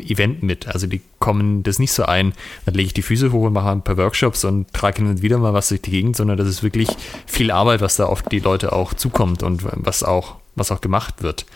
Event mit. Also die kommen das nicht so ein, dann lege ich die Füße hoch und mache ein paar Workshops und trage ihnen wieder mal was durch die Gegend, sondern das ist wirklich viel Arbeit, was da auf die Leute auch zukommt und was auch, was auch gemacht wird.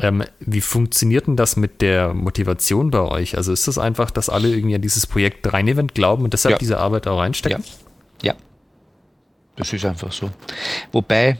Ähm, wie funktioniert denn das mit der Motivation bei euch? Also ist das einfach, dass alle irgendwie an dieses Projekt Rhein-Event glauben und deshalb Ja. diese Arbeit auch reinstecken? Ja. Das ist einfach so. Wobei,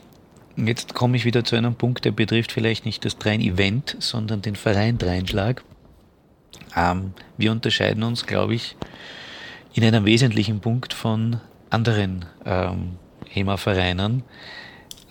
jetzt komme ich wieder zu einem Punkt, der betrifft vielleicht nicht das Drein-Event, sondern den Verein Dreinschlag. Ähm, wir unterscheiden uns, glaube ich, in einem wesentlichen Punkt von anderen ähm, HEMA-Vereinen.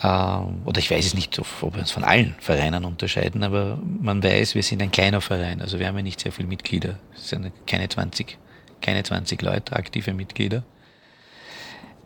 Ähm, oder ich weiß es nicht, ob wir uns von allen Vereinen unterscheiden, aber man weiß, wir sind ein kleiner Verein. Also wir haben ja nicht sehr viele Mitglieder. Es sind keine 20, keine 20 Leute, aktive Mitglieder.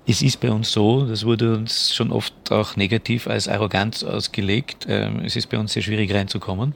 Es ist bei uns so, das wurde uns schon oft auch negativ als Arroganz ausgelegt. ähm, Es ist bei uns sehr schwierig reinzukommen.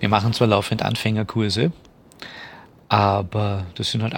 Wir machen zwar laufend Anfängerkurse, aber das sind halt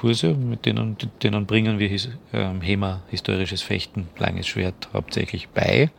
Anfängerkurse, mit denen, denen bringen wir his, ähm, HEMA, historisches Fechten, langes Schwert hauptsächlich bei.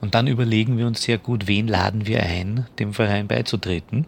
Und dann überlegen wir uns sehr gut, wen laden wir ein, dem Verein beizutreten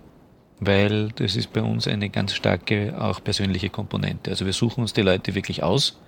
weil das ist bei uns eine ganz starke auch persönliche Komponente. Also wir suchen uns die Leute wirklich aus,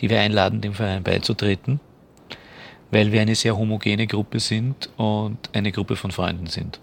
die wir einladen, dem Verein beizutreten, weil wir eine sehr homogene Gruppe sind und eine Gruppe von Freunden sind.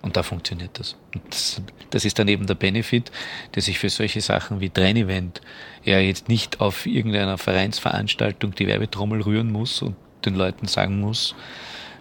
Und da funktioniert das. Das. Das ist dann eben der Benefit, dass ich für solche Sachen wie Train-Event ja jetzt nicht auf irgendeiner Vereinsveranstaltung die Werbetrommel rühren muss und den Leuten sagen muss,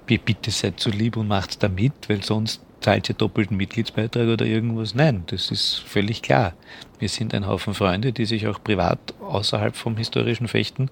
bitte seid so lieb und macht's da mit, weil sonst zahlt ihr doppelten Mitgliedsbeitrag oder irgendwas. Nein, das ist völlig klar. Wir sind ein Haufen Freunde, die sich auch privat außerhalb vom historischen Fechten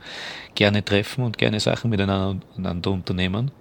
gerne treffen und gerne Sachen miteinander unternehmen.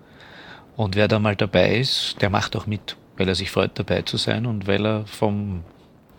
Und wer da mal dabei ist, der macht auch mit, weil er sich freut, dabei zu sein und weil er vom,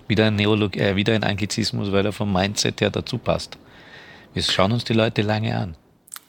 wieder ein Neolog, äh, wieder ein Anglizismus, weil er vom Mindset her dazu passt. Wir schauen uns die Leute lange an.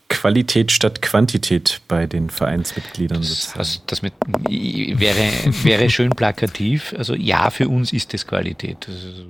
Qualität statt Quantität bei den Vereinsmitgliedern Das, sozusagen. also das mit, wäre, wäre schön plakativ. Also ja, für uns ist es Qualität. Ist,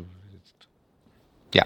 ja,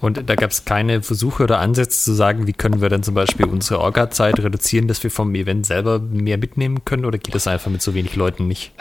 Und da gab es keine Versuche oder Ansätze zu sagen, wie können wir denn zum Beispiel unsere Orga-Zeit reduzieren, dass wir vom Event selber mehr mitnehmen können oder geht das einfach mit so wenig Leuten nicht?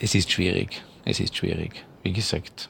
es ist schwierig. Es ist schwierig. Wie gesagt.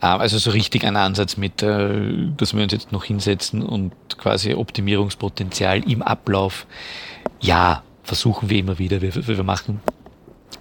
Ah, Also so richtig ein Ansatz mit, äh, dass wir uns jetzt noch hinsetzen und quasi Optimierungspotenzial im Ablauf. Ja, versuchen wir immer wieder. Wir, wir machen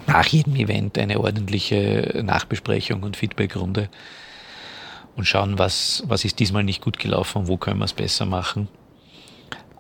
nach jedem Event eine ordentliche Nachbesprechung und Feedbackrunde und schauen, was, was ist diesmal nicht gut gelaufen wo können wir es besser machen.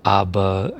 Aber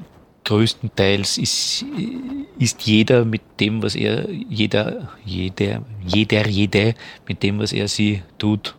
größtenteils ist, ist jeder mit dem, was er, jeder, jeder, jeder, jede mit dem, was er sie tut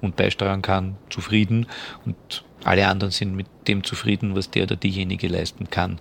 und beisteuern kann, zufrieden und alle anderen sind mit dem zufrieden, was der oder diejenige leisten kann.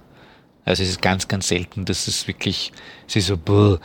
Also es ist ganz, ganz selten, dass es wirklich, es ist so, boah.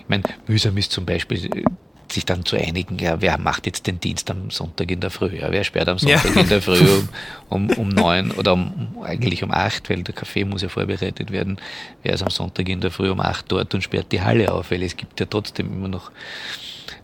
ich meine, mühsam ist zum Beispiel, sich dann zu einigen, ja, wer macht jetzt den Dienst am Sonntag in der Früh? Ja, wer sperrt am Sonntag Ja. in der Früh um, um, um neun oder um, eigentlich um acht, weil der Kaffee muss ja vorbereitet werden. Wer ist am Sonntag in der Früh um acht dort und sperrt die Halle auf, weil es gibt ja trotzdem immer noch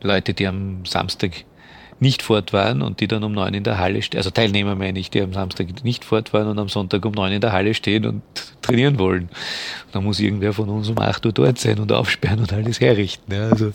Leute, die am Samstag nicht fort waren und die dann um neun in der Halle stehen, also Teilnehmer meine ich, die am Samstag nicht fort waren und am Sonntag um neun in der Halle stehen und trainieren wollen. Da muss irgendwer von uns um acht Uhr dort sein und aufsperren und alles herrichten. Ja, also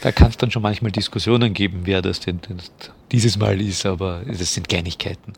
da kann es dann schon manchmal Diskussionen geben, wer das denn dieses Mal ist, aber das sind Kleinigkeiten.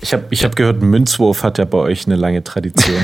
Ich habe ich hab gehört, Münzwurf hat ja bei euch eine lange Tradition.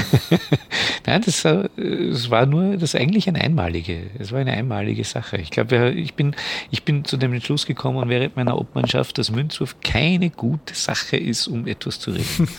Nein, das, äh, das war nur, das eigentlich eine einmalige, es war eine einmalige Sache. Ich glaube, ich bin, ich bin zu dem Entschluss gekommen während meiner Obmannschaft, dass Münzwurf keine gute Sache ist, um etwas zu reden.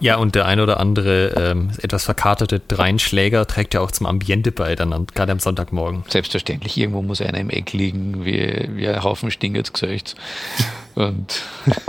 Ja, und der ein oder andere ähm, etwas verkaterte Dreinschläger trägt ja auch zum Ambiente bei, dann gerade am Sonntagmorgen. Selbstverständlich, irgendwo muss einer im Eck liegen, wie, wie ein Haufen Stingerts Gesöchts und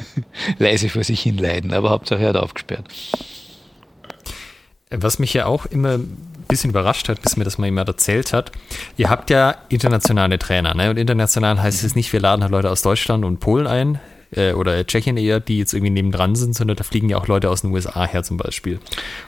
leise vor sich hin leiden, aber Hauptsache er hat aufgesperrt. Was mich ja auch immer ein bisschen überrascht hat, bis mir das mal jemand erzählt hat, ihr habt ja internationale Trainer, ne? Und international heißt es nicht, wir laden halt Leute aus Deutschland und Polen ein, äh, oder Tschechien eher, die jetzt irgendwie nebendran sind, sondern da fliegen ja auch Leute aus den USA her zum Beispiel.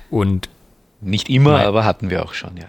Und Nicht immer, Nein. aber hatten wir auch schon, ja.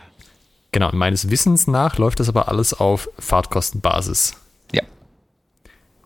genau, meines Wissens nach läuft das aber alles auf Fahrtkostenbasis. Ja,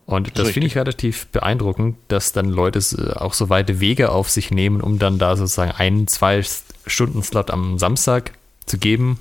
Und das finde ich relativ beeindruckend, dass dann Leute äh, auch so weite Wege auf sich nehmen, um dann da sozusagen einen, zwei Stunden Slot am Samstag zu geben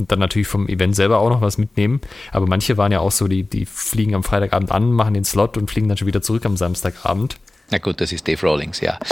und dann natürlich vom Event selber auch noch was mitnehmen. Aber manche waren ja auch so, die, die fliegen am Freitagabend an, machen den Slot und fliegen dann schon wieder zurück am Samstagabend. na gut, das ist Dave Rawlings, ja.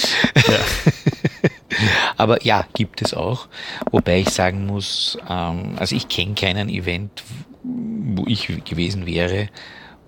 Aber ja, gibt es auch. Wobei ich sagen muss, ähm, also ich kenne keinen Event, wo ich gewesen wäre,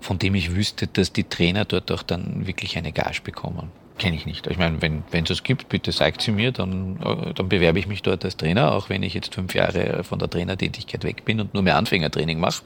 von dem ich wüsste, dass die Trainer dort auch dann wirklich eine Gage bekommen. Kenne ich nicht. Ich meine, wenn es es gibt, bitte zeigt sie mir, dann, äh, dann bewerbe ich mich dort als Trainer, auch wenn ich jetzt fünf Jahre von der Trainertätigkeit weg bin und nur mehr Anfängertraining mache.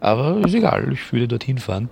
Aber ist egal, ich würde dorthin fahren.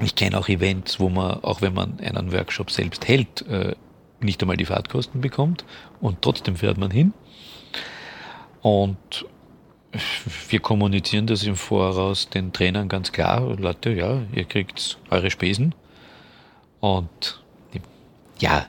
Ich kenne auch Events, wo man, auch wenn man einen Workshop selbst hält, äh, nicht einmal die Fahrtkosten bekommt und trotzdem fährt man hin. Und wir kommunizieren das im Voraus den Trainern ganz klar. Leute, ja, ihr kriegt eure Spesen. Und ja,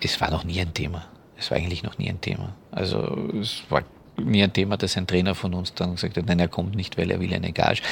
es war noch nie ein Thema. Es war eigentlich noch nie ein Thema. Also es war nie ein Thema, dass ein Trainer von uns dann gesagt hat, nein, er kommt nicht, weil er will eine Gage.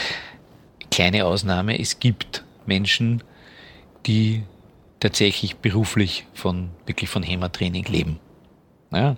Kleine Ausnahme, es gibt Menschen, die tatsächlich beruflich von, wirklich von HEMA-Training leben. Ja?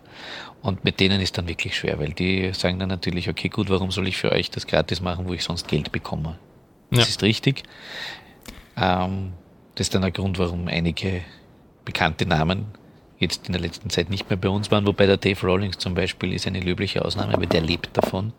Und mit denen ist dann wirklich schwer, weil die sagen dann natürlich, okay, gut, warum soll ich für euch das gratis machen, wo ich sonst Geld bekomme? Das ja. ist richtig. Ähm, das ist dann ein Grund, warum einige bekannte Namen jetzt in der letzten Zeit nicht mehr bei uns waren, wobei der Dave Rawlings zum Beispiel ist eine löbliche Ausnahme, weil der lebt davon.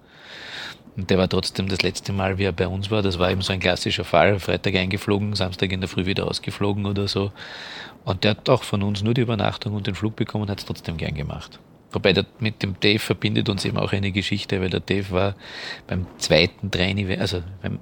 Und der war trotzdem das letzte Mal, wie er bei uns war. Das war eben so ein klassischer Fall. Freitag eingeflogen, Samstag in der Früh wieder ausgeflogen oder so. Und der hat auch von uns nur die Übernachtung und den Flug bekommen und hat es trotzdem gern gemacht. Wobei der, mit dem Dave verbindet uns eben auch eine Geschichte, weil der Dave war beim zweiten Training, also beim,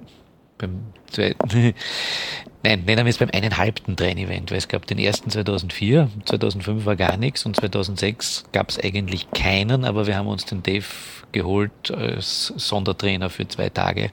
beim zweiten, nein, nennen wir es beim eineinhalbten Train-Event, weil es gab den ersten 2004, 2005 war gar nichts und 2006 gab es eigentlich keinen, aber wir haben uns den Dave geholt als Sondertrainer für zwei Tage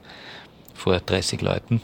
vor 30 Leuten.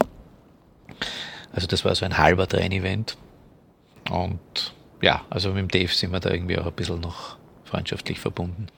Also das war so ein halber Train-Event. Und ja, also mit dem Dave sind wir da irgendwie auch ein bisschen noch freundschaftlich verbunden.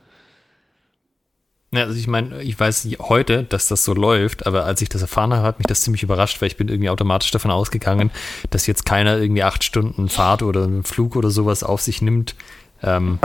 Ja, also ich meine, ich weiß heute, dass das so läuft, aber als ich das erfahren habe, hat mich das ziemlich überrascht, weil ich bin irgendwie automatisch davon ausgegangen, dass jetzt keiner irgendwie acht Stunden Fahrt oder einen Flug oder sowas auf sich nimmt, ähm,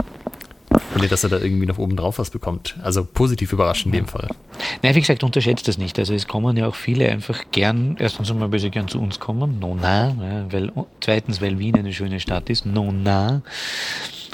dass er da irgendwie noch oben drauf was bekommt. Also positiv überrascht in dem Fall. Nein, wie gesagt, unterschätzt das nicht. Also es kommen ja auch viele einfach gern, erstens einmal, weil sie gern zu uns kommen, no na, weil, zweitens, weil Wien eine schöne Stadt ist, no na.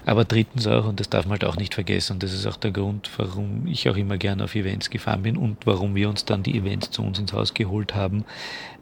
Aber drittens auch, und das darf man halt auch nicht vergessen, das ist auch der Grund, warum ich auch immer gerne auf Events gefahren bin und warum wir uns dann die Events zu uns ins Haus geholt haben,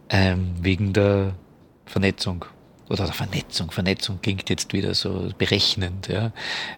ähm, wegen der Vernetzung oder der Vernetzung. Vernetzung klingt jetzt wieder so berechnend. Ja.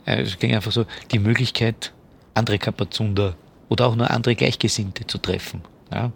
Äh, es ging einfach so, die Möglichkeit, andere Kapazunder oder auch nur andere Gleichgesinnte zu treffen. Ja.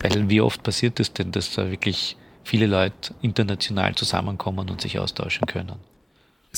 Weil wie oft passiert es denn, dass da wirklich viele Leute international zusammenkommen und sich austauschen können?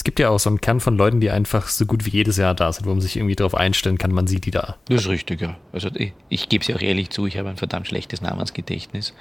Es gibt ja auch so einen Kern von Leuten, die einfach so gut wie jedes Jahr da sind, wo man sich irgendwie darauf einstellen kann, man sieht die da. Das ist richtig, ja. Also ich, ich gebe es ja auch ehrlich zu, ich habe ein verdammt schlechtes Namensgedächtnis.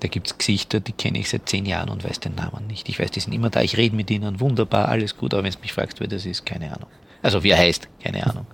Da gibt es Gesichter, die kenne ich seit zehn Jahren und weiß den Namen nicht. Ich weiß, die sind immer da, ich rede mit ihnen, wunderbar, alles gut, aber wenn du mich fragst, wer das ist, keine Ahnung. Also wie er heißt, keine Ahnung.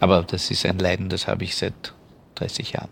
Aber das ist ein Leiden, das habe ich seit 30 Jahren.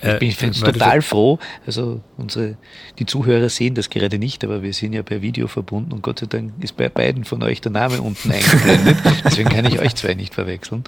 Ich bin äh, total froh. Also unsere, die Zuhörer sehen das gerade nicht, aber wir sind ja per Video verbunden und Gott sei Dank ist bei beiden von euch der Name unten eingeblendet. Deswegen kann ich euch zwei nicht verwechseln.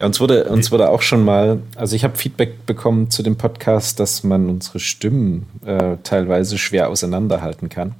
Ja, uns wurde, uns wurde auch schon mal, also ich habe Feedback bekommen zu dem Podcast, dass man unsere Stimmen äh, teilweise schwer auseinanderhalten kann.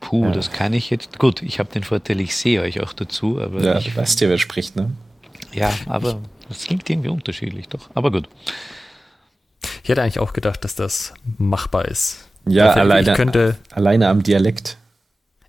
Puh, ja. das kann ich jetzt. Gut, ich habe den Vorteil, ich sehe euch auch dazu, aber. Ja, ich weißt ja, wer spricht, ne? Ja, aber das klingt irgendwie unterschiedlich, doch. Aber gut. Ich hätte eigentlich auch gedacht, dass das machbar ist. Ja, alleine, könnte, alleine am Dialekt.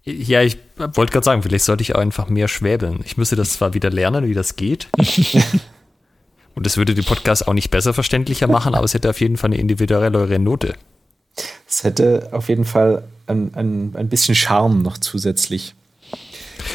Ja, ich wollte gerade sagen, vielleicht sollte ich auch einfach mehr schwäbeln. Ich müsste das zwar wieder lernen, wie das geht. Und das würde den Podcast auch nicht besser verständlicher machen, aber es hätte auf jeden Fall eine individuellere Note. Es hätte auf jeden Fall ein, ein, ein bisschen Charme noch zusätzlich.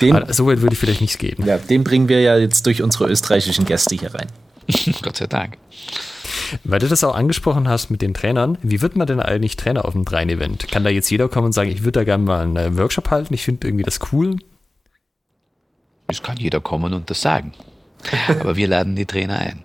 Den, so weit würde ich vielleicht nicht gehen. Ja, den bringen wir ja jetzt durch unsere österreichischen Gäste hier rein. Gott sei Dank. Weil du das auch angesprochen hast mit den Trainern, wie wird man denn eigentlich Trainer auf einem Dreien-Event? Kann da jetzt jeder kommen und sagen, ich würde da gerne mal einen Workshop halten, ich finde irgendwie das cool? Es kann jeder kommen und das sagen. Aber wir laden die Trainer ein.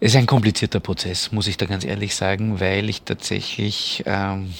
Es ist ein komplizierter Prozess, muss ich da ganz ehrlich sagen, weil ich tatsächlich, ähm,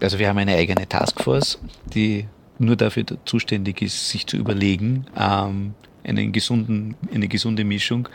also wir haben eine eigene Taskforce, die nur dafür zuständig ist, sich zu überlegen, ähm, einen gesunden, eine gesunde Mischung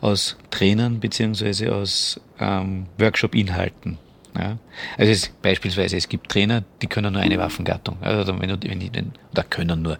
aus Trainern beziehungsweise aus ähm, Workshop-Inhalten Ja. Also es, beispielsweise, es gibt Trainer, die können nur eine Waffengattung. Also wenn du, wenn die, oder können nur,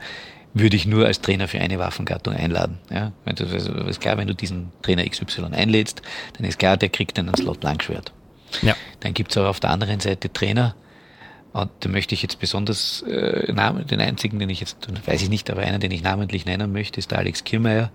würde ich nur als Trainer für eine Waffengattung einladen. Ja. Also ist klar, wenn du diesen Trainer XY einlädst, dann ist klar, der kriegt dann einen Slot Langschwert. Ja. Dann gibt's auch auf der anderen Seite Trainer, und da möchte ich jetzt besonders äh, Namen, den einzigen, den ich jetzt, weiß ich nicht, aber einen, den ich namentlich nennen möchte, ist der Alex Kirmeier,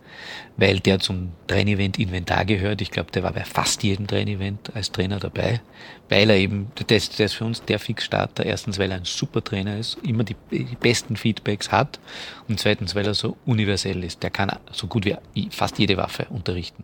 weil der zum Trainevent Inventar gehört. Ich glaube, der war bei fast jedem Trainevent als Trainer dabei, weil er eben, der ist, der ist für uns der Fixstarter. Erstens, weil er ein super Trainer ist, immer die, die besten Feedbacks hat und zweitens, weil er so universell ist. Der kann so gut wie fast jede Waffe unterrichten.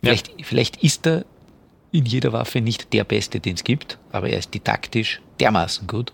Vielleicht, ja. vielleicht ist er in jeder Waffe nicht der Beste, den es gibt, aber er ist didaktisch dermaßen gut.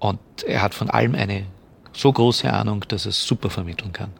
Und er hat von allem eine so große Ahnung, dass er es super vermitteln kann.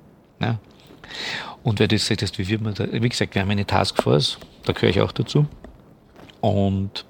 Ja. Und weil du gesagt hast, wie wird man da, wie gesagt, wir haben eine Taskforce, da gehöre ich auch dazu. Und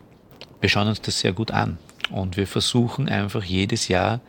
wir schauen uns das sehr gut an. Und wir versuchen einfach jedes Jahr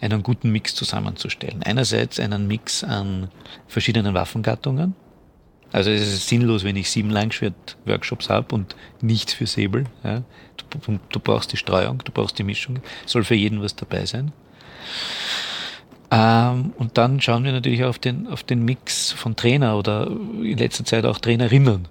einen guten Mix zusammenzustellen. Einerseits einen Mix an verschiedenen Waffengattungen, also es ist sinnlos, wenn ich sieben Langschwert-Workshops habe und nichts für Säbel. Ja. Du, du, brauchst die Streuung, du brauchst die Mischung, soll für jeden was dabei sein. Ähm, und dann schauen wir natürlich auf den, auf den Mix von Trainer oder in letzter Zeit auch Trainerinnen,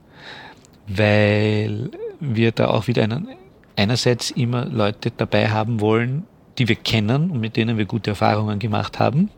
weil wir da auch wieder einen, einerseits immer Leute dabei haben wollen, die wir kennen und mit denen wir gute Erfahrungen gemacht haben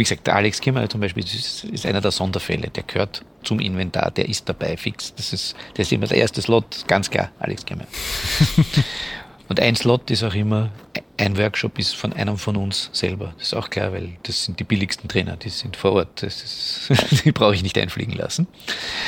wie gesagt, der Alex Kimmer zum Beispiel ist, ist, einer der Sonderfälle. Der gehört zum Inventar, der ist dabei fix. Das ist, der ist immer der erste Slot, ganz klar, Alex Kimmer. Und ein Slot ist auch immer, ein Workshop ist von einem von uns selber. Das ist auch klar, weil das sind die billigsten Trainer, die sind vor Ort. Das ist, die brauche ich nicht einfliegen lassen.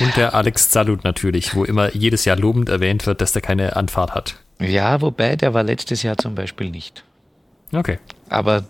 Und der Alex Zalut natürlich, wo immer jedes Jahr lobend erwähnt wird, dass der keine Anfahrt hat. Ja, wobei der war letztes Jahr zum Beispiel nicht. Okay. Aber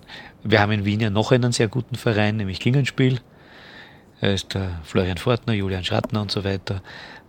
wir haben in Wien ja noch einen sehr guten Verein, nämlich Klingenspiel. Da ist der Florian Fortner, Julian Schrattner und so weiter.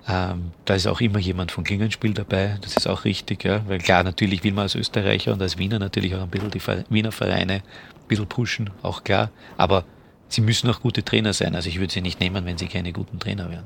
Ähm, da ist auch immer jemand von Klingenspiel dabei. Das ist auch richtig, ja. Weil klar, natürlich will man als Österreicher und als Wiener natürlich auch ein bisschen die Wiener Vereine ein bisschen pushen, auch klar. Aber sie müssen auch gute Trainer sein. Also ich würde sie nicht nehmen, wenn sie keine guten Trainer wären.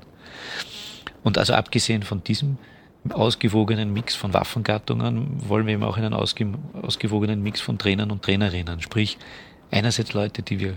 Und also abgesehen von diesem ausgewogenen Mix von Waffengattungen wollen wir eben auch einen ausgewogenen Mix von Trainern und Trainerinnen. Sprich, einerseits Leute, die wir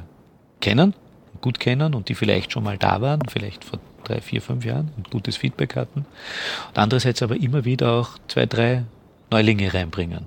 kennen, gut kennen und die vielleicht schon mal da waren, vielleicht vor drei, vier, fünf Jahren und gutes Feedback hatten. Und andererseits aber immer wieder auch zwei, drei Neulinge reinbringen.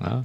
Ja,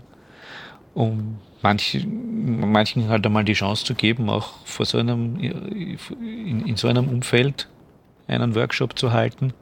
um manch, manchen halt einmal die Chance zu geben, auch vor so einem, in, in so einem Umfeld einen Workshop zu halten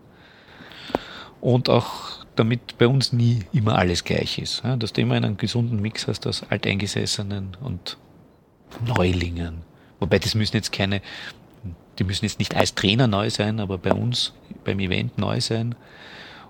und auch damit bei uns nie immer alles gleich ist. Dass du immer einen gesunden Mix hast aus Alteingesessenen und Neulingen. Wobei das müssen jetzt keine, die müssen jetzt nicht als Trainer neu sein, aber bei uns beim Event neu sein.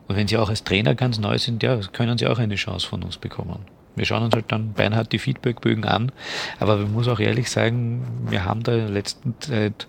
Und wenn sie auch als Trainer ganz neu sind, ja, können sie auch eine Chance von uns bekommen. Wir schauen uns halt dann beinhart die Feedbackbögen an, aber man muss auch ehrlich sagen, wir haben da in der letzten Zeit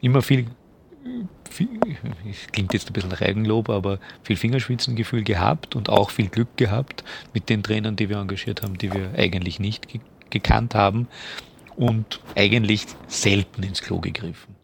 immer viel viel, klingt jetzt ein bisschen nach Eigenlob, aber viel Fingerspitzengefühl gehabt und auch viel Glück gehabt mit den Trainern, die wir engagiert haben, die wir eigentlich nicht ge gekannt haben und eigentlich selten ins Klo gegriffen.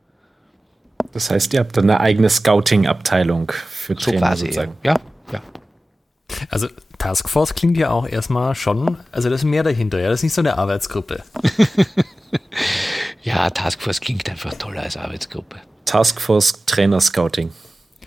Das heißt, ihr habt eine eigene Scouting-Abteilung für Trainer so quasi, sozusagen. Ja, ja. Also Taskforce klingt ja auch erstmal schon, also da ist mehr dahinter, ja, das ist nicht so eine Arbeitsgruppe. ja, Taskforce klingt einfach toller als Arbeitsgruppe. Taskforce Trainer Scouting.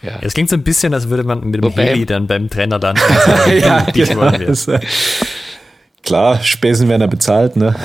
Ja. Es klingt so ein bisschen, als würde man mit dem Wobei, Heli dann beim Trainer dann. ja, genau. Ist, äh, klar, Spesen werden ja bezahlt, ne?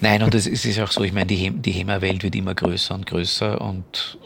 Nein, und es ist auch so, ich meine, die, die HEMA-Welt wird immer größer und größer und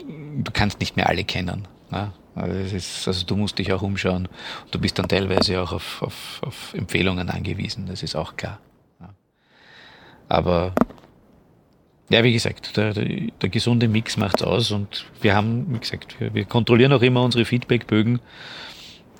du kannst nicht mehr alle kennen. Ne? Also, ist, also, du musst dich auch umschauen. Du bist dann teilweise auch auf, auf, auf Empfehlungen angewiesen, das ist auch klar. Aber ja, wie gesagt, der, der, gesunde Mix macht's aus und wir haben, wie gesagt, wir, wir kontrollieren auch immer unsere Feedbackbögen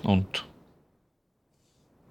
und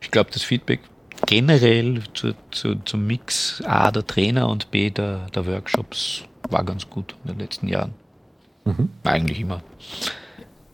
ich glaube, das Feedback generell zu, zu, zum Mix A der Trainer und B der, der Workshops war ganz gut in den letzten Jahren. Mhm. Eigentlich immer.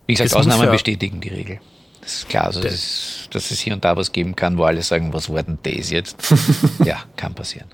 Wie gesagt, das Ausnahmen bestätigen die Regel. Das ist klar, also das ist, dass es hier und da was geben kann, wo alle sagen, was war denn das jetzt? ja, kann passieren.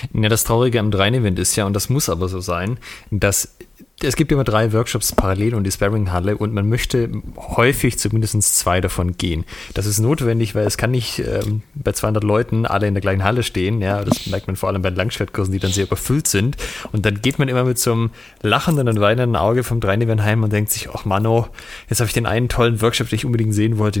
Ja, das Traurige am Drein-Event ist ja, und das muss aber so sein, dass es gibt immer drei Workshops parallel und die Sparring-Halle und man möchte häufig zumindest zwei davon gehen. Das ist notwendig, weil es kann nicht ähm, bei 200 Leuten alle in der gleichen Halle stehen. Ja, das merkt man vor allem bei Langschwertkursen, die dann sehr überfüllt sind. Und dann geht man immer mit so einem lachenden und weinenden Auge vom Dreiniven heim und denkt sich, ach Mano, jetzt habe ich den einen tollen Workshop, den ich unbedingt sehen wollte,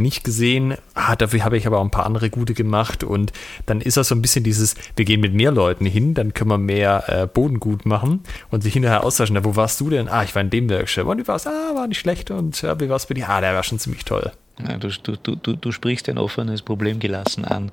nicht gesehen. Ah, dafür habe ich aber auch ein paar andere gute gemacht. Und dann ist das so ein bisschen dieses, wir gehen mit mehr Leuten hin, dann können wir mehr äh, Boden gut machen und sich hinterher austauschen. Ja, wo warst du denn? Ah, ich war in dem Workshop. Und wie war es? Ah, war nicht schlecht. Und ja, wie war es bei dir? Ah, der war schon ziemlich toll. Ja, du, du, du, du sprichst ein offenes Problem gelassen an.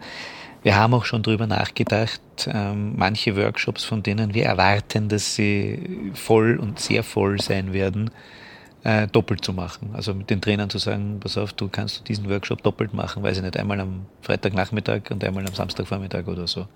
Wir haben auch schon darüber nachgedacht, ähm, manche Workshops, von denen wir erwarten, dass sie voll und sehr voll sein werden, äh, doppelt zu machen. Also mit den Trainern zu sagen, pass auf, du kannst diesen Workshop doppelt machen, weiß ich nicht, einmal am Freitagnachmittag und einmal am Samstagvormittag oder so.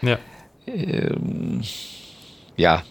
Ja. Ähm, ja.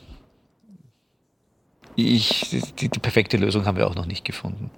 Ich, die, die perfekte Lösung haben wir auch noch nicht gefunden.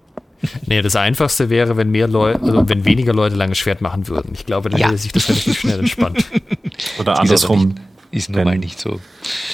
Nee, das Einfachste wäre, wenn mehr Leute, also wenn weniger Leute lange Schwert machen würden. Ich glaube, dann ja. hätte sich das relativ schnell entspannt. Oder andersrum. Ist nun mal nicht so.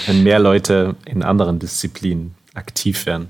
Wenn mehr Leute in anderen Disziplinen aktiv wären.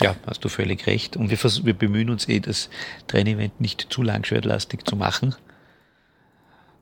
Ja, hast du völlig recht. Und wir, wir bemühen uns eh, das Trainevent nicht zu langschwertlastig zu machen.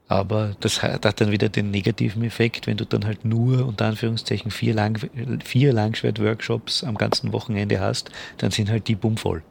Aber das hat dann wieder den negativen Effekt, wenn du dann halt nur unter Anführungszeichen vier, Lang vier Langschwert-Workshops am ganzen Wochenende hast, dann sind halt die bummvoll.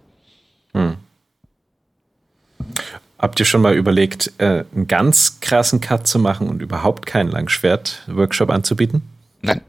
Hm. Habt ihr schon mal überlegt, äh, einen ganz krassen Cut zu machen und überhaupt keinen Langschwert-Workshop anzubieten? Nein.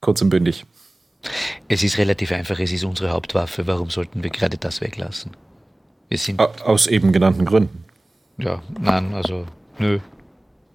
Kurz und bündig. Es ist relativ einfach, es ist unsere Hauptwaffe. Warum sollten wir gerade das weglassen? Wir sind Aus eben genannten Gründen. Ja, nein, also nö.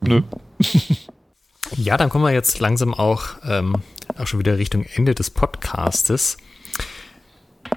Nö. ja, dann kommen wir jetzt langsam auch, ähm, auch schon wieder Richtung Ende des Podcastes.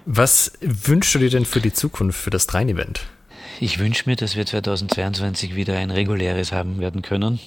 Was wünschst du dir denn für die Zukunft, für das Drein-Event? Ich wünsche mir, dass wir 2022 wieder ein reguläres haben werden können.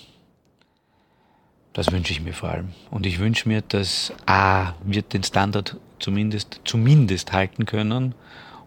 Das wünsche ich mir vor allem. Und ich wünsche mir, dass A, wir den Standard zumindest, zumindest halten können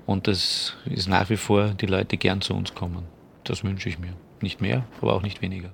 und dass es nach wie vor die Leute gern zu uns kommen. Das wünsche ich mir. Nicht mehr, aber auch nicht weniger.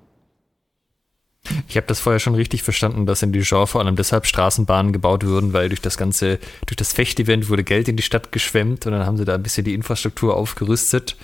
Ich habe das vorher schon richtig verstanden, dass in Dijon vor allem deshalb Straßenbahnen gebaut wurden, weil durch das ganze, durch das Fechtevent wurde Geld in die Stadt geschwemmt und dann haben sie da ein bisschen die Infrastruktur aufgerüstet.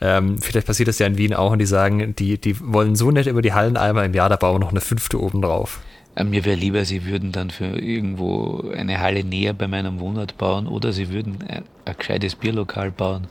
Ähm, vielleicht passiert das ja in Wien auch und die sagen, die, die wollen so nett immer die Hallen einmal im Jahr, da bauen wir noch eine fünfte oben drauf. Äh, mir wäre lieber, sie würden dann für irgendwo eine Halle näher bei meinem Wohnort bauen oder sie würden ein, ein gescheites Bierlokal bauen,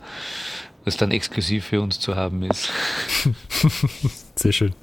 was dann exklusiv für uns zu haben ist. Sehr schön.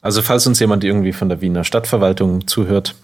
Also falls uns jemand irgendwie von der Wiener Stadtverwaltung zuhört,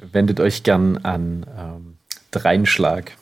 wendet euch gern an ähm, Dreinschlag.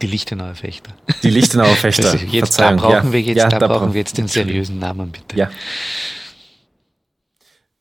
Die Lichtenauer Fechter. Die Lichtenauer Fechter. jetzt, da brauchen, ja, wir jetzt, ja, da, da brauchen wir jetzt den seriösen Namen, bitte. Ja.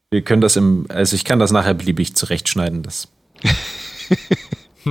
Wir können das im, also ich kann das nachher beliebig zurechtschneiden. Das.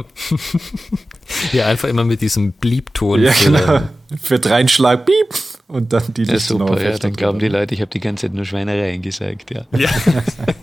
ja, einfach immer mit diesem Bliebton. Ja, für, genau. für Dreinschlag, Piep und dann die ja, super, ja, dann glauben die Leute, ich habe die ganze Zeit nur Schweinereien gesagt, ja. ja.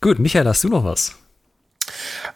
Gut, Michael, hast du noch was?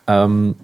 Ähm,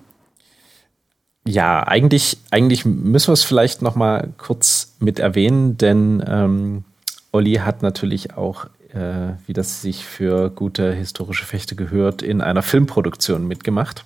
ja, eigentlich, eigentlich müssen wir es vielleicht noch mal kurz mit erwähnen, denn ähm, Olli hat natürlich auch, äh, wie das sich für gute historische Fechte gehört, in einer Filmproduktion mitgemacht.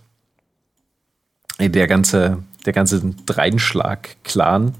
Der ganze, der ganze Dreinschlag-Clan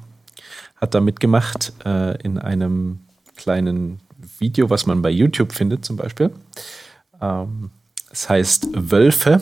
hat da mitgemacht äh, in einem kleinen Video, was man bei YouTube findet zum Beispiel. Ähm, es heißt Wölfe,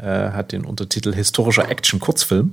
äh, hat den Untertitel Historischer Action-Kurzfilm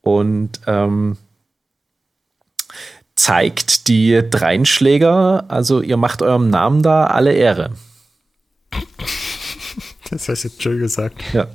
und ähm, zeigt die Dreinschläger, also ihr macht eurem Namen da alle Ehre. Das hast du jetzt schön gesagt. Ja.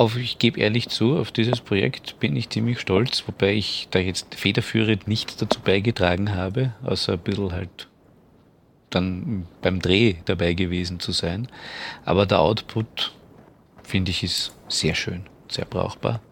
Auf, ich gebe ehrlich zu, auf dieses Projekt bin ich ziemlich stolz, wobei ich da jetzt federführend nichts dazu beigetragen habe, außer ein bisschen halt dann beim Dreh dabei gewesen zu sein. Aber der Output, finde ich, ist sehr schön, sehr brauchbar.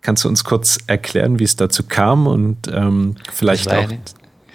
Kannst du uns kurz erklären, wie es dazu kam und ähm, vielleicht auch, eine,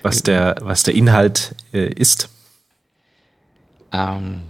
was, der, was der Inhalt äh, ist? Ähm,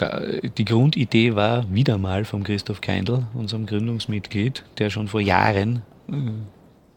die Grundidee war wieder mal von Christoph Keindl, unserem Gründungsmitglied, der schon vor Jahren, äh,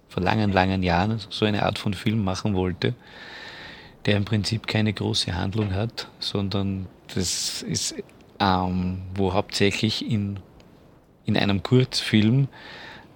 vor langen, langen Jahren, so eine Art von Film machen wollte. der im Prinzip keine große Handlung hat, sondern das ist, ähm, wo hauptsächlich in, in einem Kurzfilm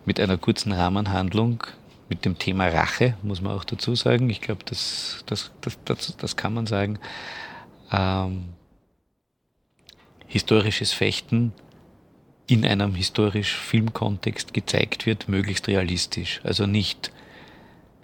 mit einer kurzen Rahmenhandlung mit dem Thema Rache, muss man auch dazu sagen. Ich glaube, das, das, das, das, das kann man sagen. Ähm, historisches Fechten in einem historisch Filmkontext gezeigt wird, möglichst realistisch. Also nicht,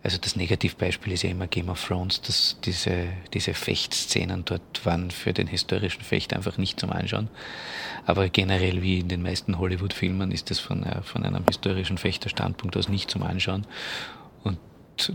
also das Negativbeispiel ist ja immer Game of Thrones, dass diese, diese Fechtszenen dort waren für den historischen Fecht einfach nicht zum Anschauen. Aber generell wie in den meisten Hollywood-Filmen ist das von, äh, von einem historischen Fechterstandpunkt aus nicht zum Anschauen. Und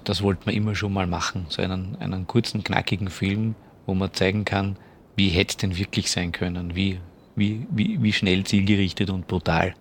das wollte man immer schon mal machen, so einen, einen kurzen, knackigen Film, wo man zeigen kann, wie hätte es denn wirklich sein können, wie, wie, wie, wie schnell zielgerichtet und brutal.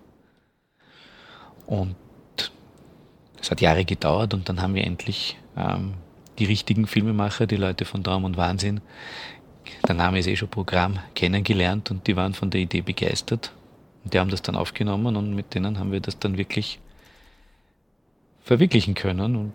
Und es hat Jahre gedauert und dann haben wir endlich ähm, die richtigen Filmemacher, die Leute von Traum und Wahnsinn, der Name ist eh schon Programm, kennengelernt und die waren von der Idee begeistert. Und die haben das dann aufgenommen und mit denen haben wir das dann wirklich verwirklichen können und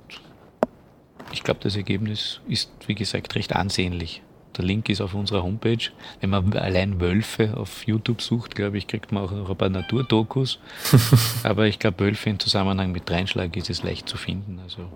ich glaube, das Ergebnis ist, wie gesagt, recht ansehnlich. Der Link ist auf unserer Homepage. Wenn man allein Wölfe auf YouTube sucht, glaube ich, kriegt man auch noch ein paar Naturdokus. Aber ich glaube, Wölfe im Zusammenhang mit Dreinschlag ist es leicht zu finden. Also,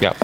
ja.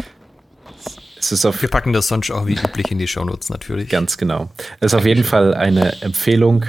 Wir packen das sonst auch wie üblich in die Shownotes natürlich. Ganz genau. Es ist auf jeden Fall eine Empfehlung.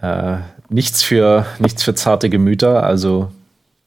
Äh, nichts, für, nichts für zarte Gemüter. Also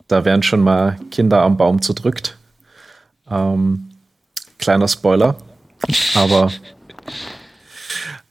da werden schon mal Kinder am Baum zerdrückt. Ähm, kleiner Spoiler. Aber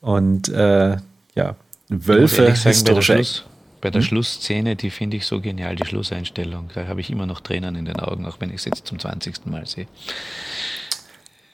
und äh, ja, Wölfe, sagen, historische. Bei der, Schluss, bei der hm? Schlussszene, die finde ich so genial, die Schlusseinstellung. Da habe ich immer noch Tränen in den Augen, auch wenn ich es jetzt zum 20. Mal sehe.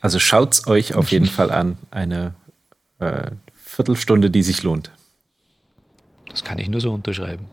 Also schaut es euch auf jeden Fall an. Eine äh, Viertelstunde, die sich lohnt. Das kann ich nur so unterschreiben.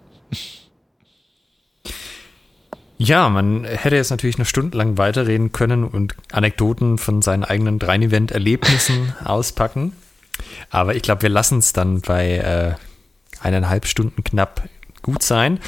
Ja, man hätte jetzt natürlich noch stundenlang weiterreden können und Anekdoten von seinen eigenen Drein-Event-Erlebnissen auspacken. Aber ich glaube, wir lassen es dann bei äh, eineinhalb Stunden knapp gut sein.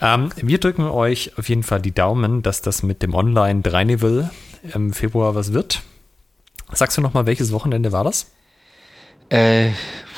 Ähm, wir drücken euch auf jeden Fall die Daumen, dass das mit dem Online Dreinival im Februar was wird. Sagst du nochmal, welches Wochenende war das? Äh,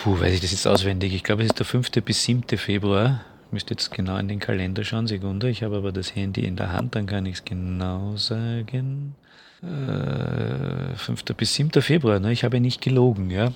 puh, weiß ich das jetzt auswendig. Ich glaube, es ist der 5. bis 7. Februar. Ich müsste jetzt genau in den Kalender schauen, Sekunde. Ich habe aber das Handy in der Hand, dann kann ich es genau sagen. Äh, 5. bis 7. Februar, ne? ich habe nicht gelogen, ja.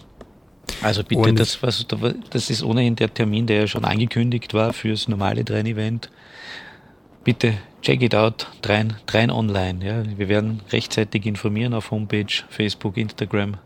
Also bitte, das, was, das ist ohnehin der Termin, der ja schon angekündigt war fürs normale Train-Event. Bitte check it out, Train, Train online. Ja. Wir werden rechtzeitig informieren auf Homepage, Facebook, Instagram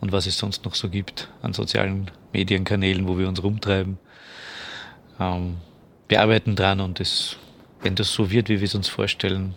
und was es sonst noch so gibt an sozialen Medienkanälen, wo wir uns rumtreiben. Ähm, wir arbeiten dran und es, wenn das so wird, wie wir es uns vorstellen,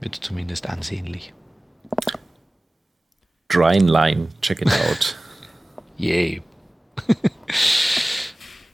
wird es zumindest ansehnlich. Drying Line, check it out. Yay.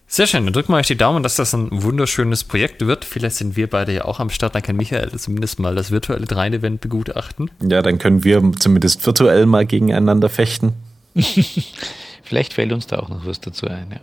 Sehr schön, dann drücken wir euch die Daumen, dass das ein wunderschönes Projekt wird. Vielleicht sind wir beide ja auch am Start, dann kann Michael zumindest mal das virtuelle Drein-Event begutachten. Ja, dann können wir zumindest virtuell mal gegeneinander fechten. Vielleicht fällt uns da auch noch was dazu ein, ja.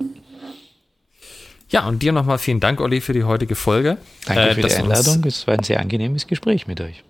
Ja, und dir nochmal vielen Dank, Olli, für die heutige Folge. Danke äh, für die Einladung. Es war ein sehr angenehmes Gespräch mit euch.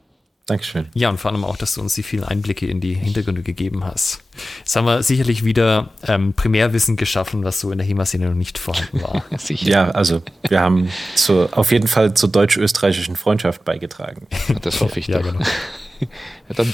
Dankeschön. Ja, und vor allem auch, dass du uns die vielen Einblicke in die Hintergründe gegeben hast. Jetzt haben wir sicherlich wieder ähm, Primärwissen geschaffen, was so in der HEMA-Szene noch nicht vorhanden war. ja, also wir haben zu, auf jeden Fall zur deutsch-österreichischen Freundschaft beigetragen. Das hoffe ich ja, doch. Genau. ja, dann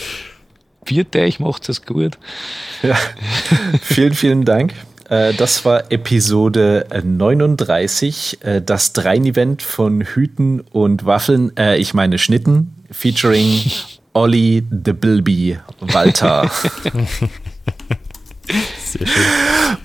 vierte, ich macht es gut. Ja, vielen, vielen Dank. Äh, das war Episode 39, äh, das Drein-Event von Hüten und Waffeln, äh, ich meine Schnitten, featuring Olli the Bilby Walter. Sehr schön.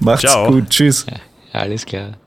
Macht's Ciao. gut. Tschüss. Ja, alles klar.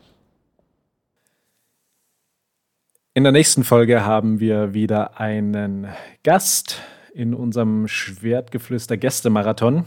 In der nächsten Folge haben wir wieder einen Gast in unserem Schwertgeflüster Gästemarathon.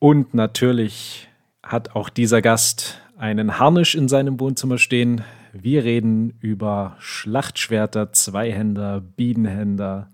Und natürlich hat auch dieser Gast einen Harnisch in seinem Wohnzimmer stehen. Wir reden über Schlachtschwerter, Zweihänder, Bienenhänder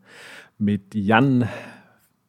mit Jan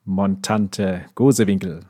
Montante Gosewinkel.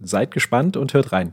Seid gespannt und hört rein.